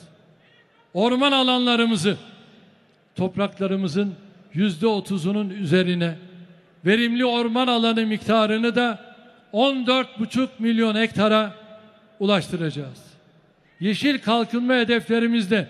Orman alanlarımızı topraklarımızın yüzde otuzunun üzerine verimli orman alanı miktarını da 14,5 milyon hektara ulaştıracağız. Yeşil kalkınma hedeflerimizde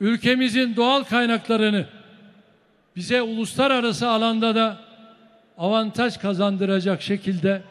ülkemizin doğal kaynaklarını bize uluslararası alanda da avantaj kazandıracak şekilde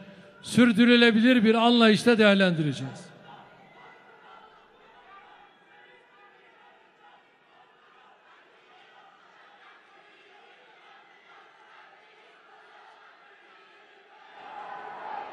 sürdürülebilir bir anlayışla değerlendireceğiz.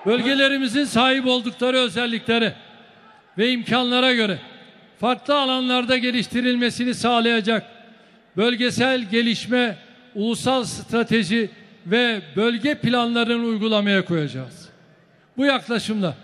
Bölgelerimizin sahip oldukları özelliklere ve imkanlara göre farklı alanlarda geliştirilmesini sağlayacak bölgesel gelişme, ulusal strateji ve bölge planlarını uygulamaya koyacağız. Bu yaklaşımla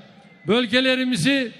bölgelerimizi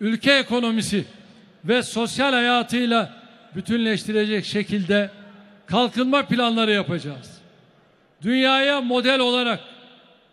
ülke ekonomisi ve sosyal hayatıyla bütünleştirecek şekilde kalkınma planları yapacağız. Dünyaya model olarak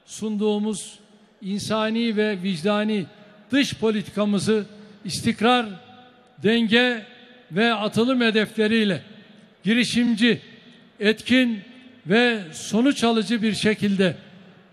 sunduğumuz insani ve vicdani dış politikamızı istikrar, denge ve atılım hedefleriyle girişimci, etkin ve sonuç alıcı bir şekilde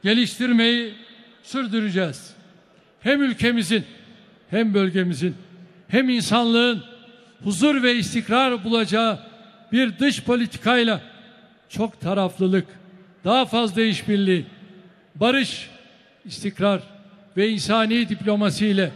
geliştirmeyi sürdüreceğiz. Hem ülkemizin hem bölgemizin hem insanlığın huzur ve istikrar bulacağı bir dış politikayla çok taraflılık, daha fazla işbirliği, barış, istikrar ve insani diplomasiyle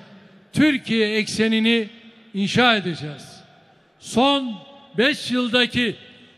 Türkiye eksenini inşa edeceğiz. Son 5 yıldaki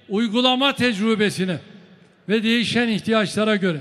uygulama tecrübesine ve değişen ihtiyaçlara göre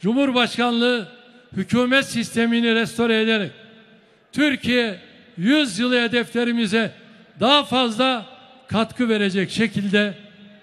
Cumhurbaşkanlığı hükümet sistemini restore ederek Türkiye 100 yılı hedeflerimize daha fazla katkı verecek şekilde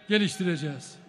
geliştireceğiz.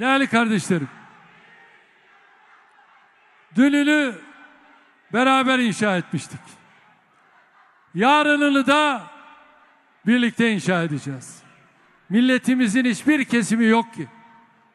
Değerli kardeşlerim, dününü beraber inşa etmiştik. Yarınını da birlikte inşa edeceğiz. Milletimizin hiçbir kesimi yok ki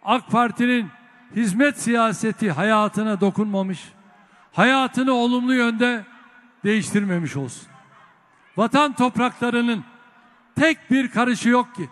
AK Parti'nin hizmet siyaseti hayatına dokunmamış, hayatını olumlu yönde değiştirmemiş olsun. Vatan topraklarının tek bir karışı yok ki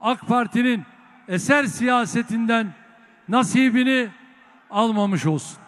AK Parti'nin eser siyasetinden nasibini almamış olsun.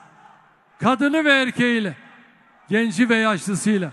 Kadını ve erkeğiyle, genci ve yaşlısıyla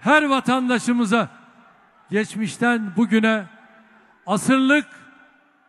her vatandaşımıza geçmişten bugüne asırlık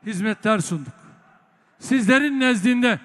hizmetler sunduk. Sizlerin nezdinde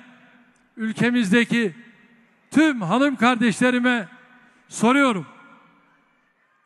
ülkemizdeki tüm hanım kardeşlerime soruyorum.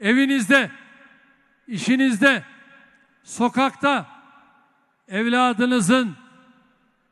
Evinizde, işinizde, sokakta, evladınızın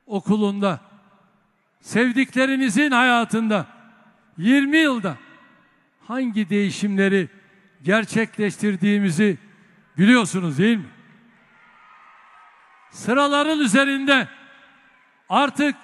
okulunda, sevdiklerinizin hayatında 20 yılda hangi değişimleri gerçekleştirdiğimizi biliyorsunuz değil mi? Sıraların üzerinde artık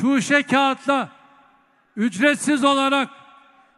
kuşe kağıtla ücretsiz olarak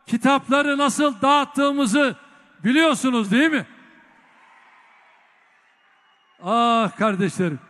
kitapları nasıl dağıttığımızı biliyorsunuz değil mi? Ah kardeşlerim,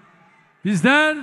bizler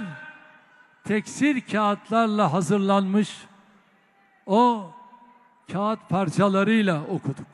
teksir kağıtlarla hazırlanmış o kağıt parçalarıyla okuduk.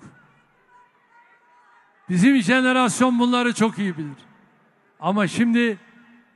Bizim jenerasyon bunları çok iyi bilir. Ama şimdi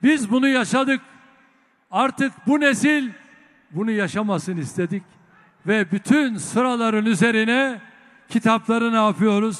biz bunu yaşadık. Artık bu nesil bunu yaşamasın istedik. Ve bütün sıraların üzerine kitapları ne yapıyoruz?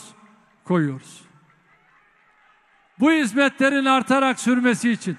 Koyuyoruz. Bu hizmetlerin artarak sürmesi için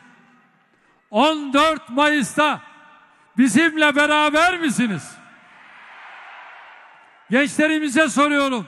14 Mayıs'ta bizimle beraber misiniz? Gençlerimize soruyorum.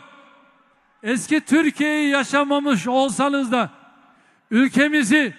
Eski Türkiye'yi yaşamamış olsanız da ülkemizi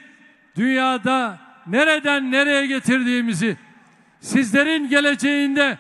dünyada nereden nereye getirdiğimizi, sizlerin geleceğinde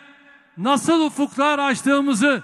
nasıl ufuklar açtığımızı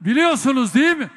biliyorsunuz değil mi?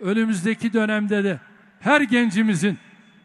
Önümüzdeki dönemde de her gencimizin,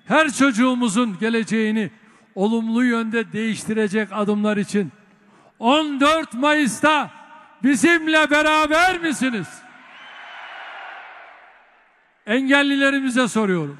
her çocuğumuzun geleceğini olumlu yönde değiştirecek adımlar için 14 Mayıs'ta bizimle beraber misiniz? Engellilerimize soruyorum.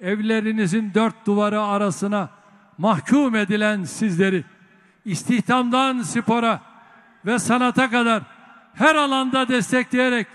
Evlerinizin dört duvarı arasına mahkum edilen sizleri istihdamdan spora ve sanata kadar her alanda destekleyerek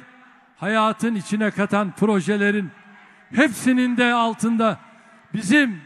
hayatın içine katan projelerin hepsinin de altında bizim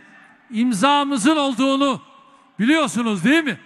imzamızın olduğunu biliyorsunuz değil mi?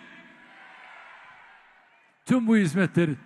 Tüm bu hizmetlerin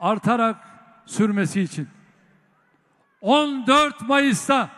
artarak sürmesi için 14 Mayıs'ta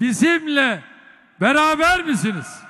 bizimle beraber misiniz?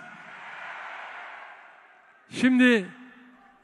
Şimdi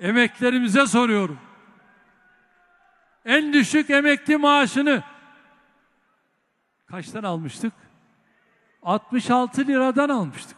emeklerimize soruyorum. En düşük emekli maaşını kaçtan almıştık? 66 liradan almıştık.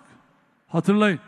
Hatırlayın.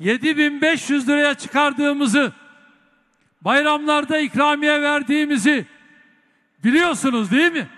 7500 liraya çıkardığımızı bayramlarda ikramiye verdiğimizi biliyorsunuz değil mi?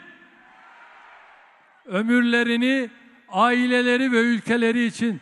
Ömürlerini aileleri ve ülkeleri için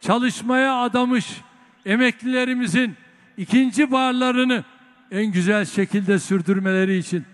çalışmaya adamış emeklilerimizin ikinci barlarını en güzel şekilde sürdürmeleri için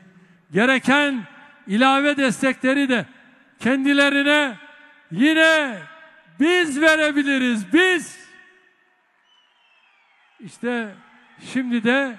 gereken ilave destekleri de kendilerine yine biz verebiliriz. Biz işte şimdi de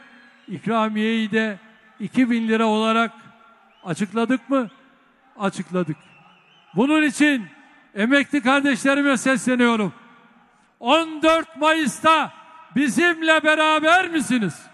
ikramiyeyi de 2000 lira olarak açıkladık mı? Açıkladık. Bunun için emekli kardeşlerime sesleniyorum. 14 Mayıs'ta bizimle beraber misiniz?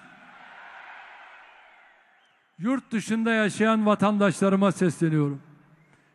Yurt dışında yaşayan vatandaşlarıma sesleniyorum.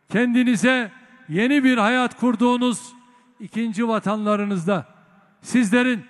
Kendinize yeni bir hayat kurduğunuz ikinci vatanlarınızda sizlerin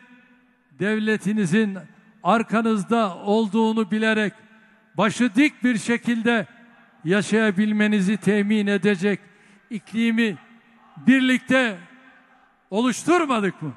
devletinizin arkanızda olduğunu bilerek başı dik bir şekilde yaşayabilmenizi temin edecek iklimi birlikte oluşturmadık mı?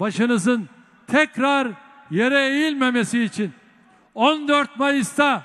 Başınızın tekrar yere eğilmemesi için 14 Mayıs'ta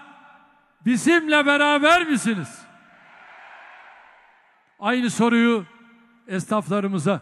bizimle beraber misiniz? Aynı soruyu esnaflarımıza,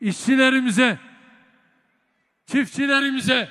işçilerimize, çiftçilerimize,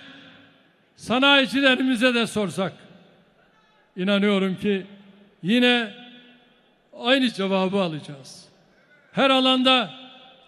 sanayicilerimize de sorsak inanıyorum ki yine aynı cevabı alacağız. Her alanda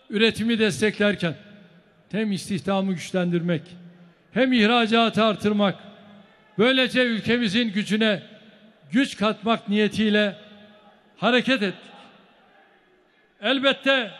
üretimi desteklerken hem istihdamı güçlendirmek hem ihracatı artırmak böylece ülkemizin gücüne güç katmak niyetiyle hareket ettik. Elbette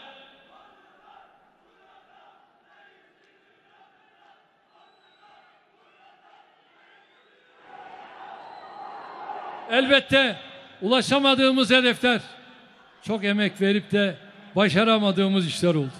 Elbette ulaşamadığımız hedefler çok emek verip de başaramadığımız işler oldu.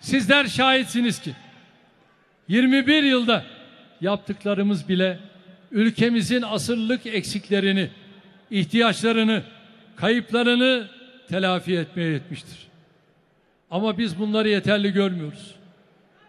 Sizler şahitsiniz ki 21 yılda yaptıklarımız bile ülkemizin asırlık eksiklerini, ihtiyaçlarını, kayıplarını telafi etmeye yetmiştir. Ama biz bunları yeterli görmüyoruz.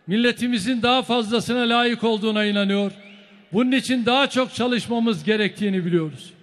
Milletimizin daha fazlasına layık olduğuna inanıyor. Bunun için daha çok çalışmamız gerektiğini biliyoruz.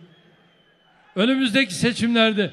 Önümüzdeki seçimlerde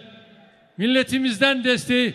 milletimizden desteği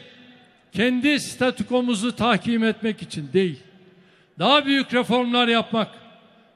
kendi statükomuzu tahkim etmek için değil, daha büyük reformlar yapmak,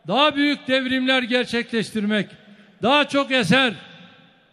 daha büyük devrimler gerçekleştirmek, daha çok eser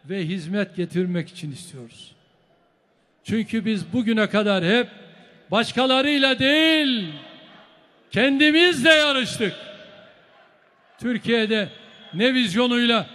ve hizmet getirmek için istiyoruz. Çünkü biz bugüne kadar hep başkalarıyla değil, kendimizle yarıştık. Türkiye'de ne vizyonuyla,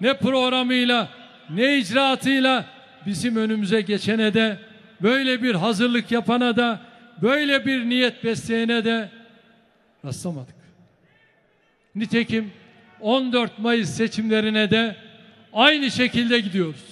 ne programıyla, ne icraatıyla bizim önümüze geçene de böyle bir hazırlık yapana da böyle bir niyet besleyene de rastlamadık. Nitekim 14 Mayıs seçimlerine de aynı şekilde gidiyoruz.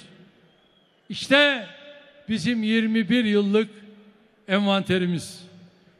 İşte bizim 21 yıllık envanterimiz.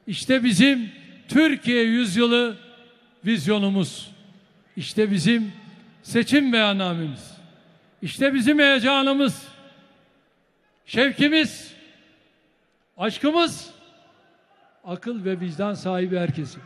İşte bizim Türkiye yüzyılı vizyonumuz. İşte bizim seçim beyannamemiz. İşte bizim heyecanımız, şevkimiz, aşkımız, akıl ve vicdan sahibi herkesin.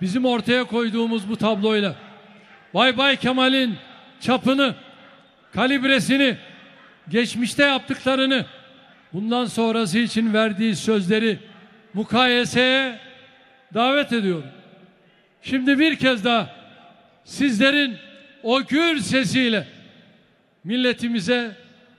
Bizim ortaya koyduğumuz bu tabloyla Bay Bay Kemal'in çapını, kalibresini, geçmişte yaptıklarını, bundan sonrası için verdiği sözleri mukayeseye davet ediyorum. Şimdi bir kez daha sizlerin o gür sesiyle milletimize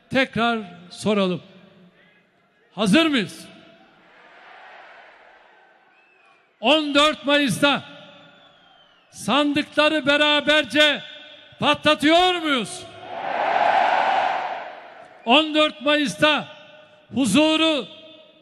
tekrar soralım. Hazır mıyız? 14 Mayıs'ta sandıkları beraberce patlatıyor muyuz? 14 Mayıs'ta huzuru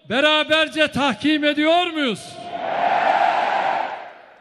beraberce tahkim ediyor muyuz?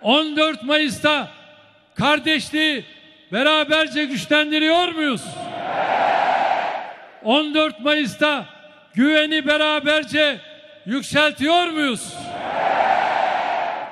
14 Mayıs'ta kardeşliği beraberce güçlendiriyor muyuz? 14 Mayıs'ta güveni beraberce yükseltiyor muyuz?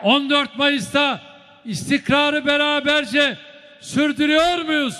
14 Mayıs'ta istikrarı beraberce sürdürüyor muyuz?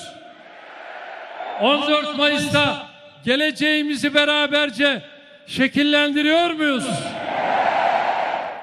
14 Mayıs'ta geleceğimizi beraberce şekillendiriyor muyuz?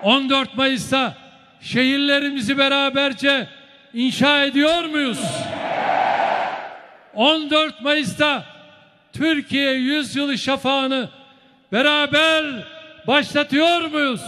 14 Mayıs'ta şehirlerimizi beraberce inşa ediyor muyuz? 14 Mayıs'ta Türkiye yüzyılı şafağını beraber başlatıyor muyuz?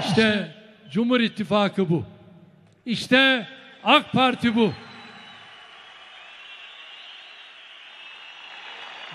İşte Cumhur İttifakı bu. İşte AK Parti bu.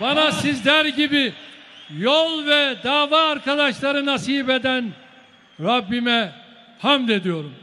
Bana sizler gibi yol ve dava arkadaşları nasip eden Rabbime hamd ediyorum.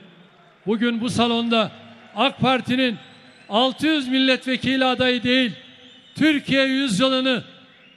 Bugün bu salonda AK Parti'nin 600 milletvekili adayı değil, Türkiye yüzyılını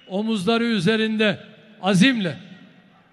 omuzları üzerinde azimle,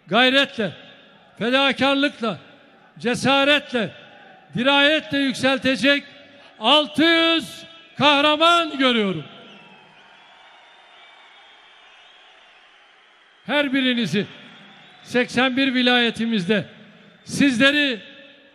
gayretle, fedakarlıkla, cesaretle, dirayetle yükseltecek 600 kahraman görüyorum. Her birinizi 81 vilayetimizde sizleri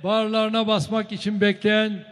bağırlarına basmak için bekleyen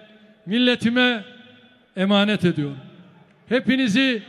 milletime emanet ediyorum. Hepinizi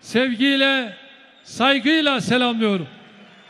sevgiyle, saygıyla selamlıyorum.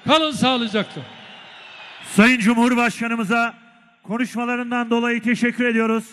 Kalın sağlıcakla. Sayın Cumhurbaşkanımıza konuşmalarından dolayı teşekkür ediyoruz.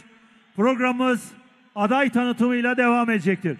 Programımız aday tanıtımıyla devam edecektir.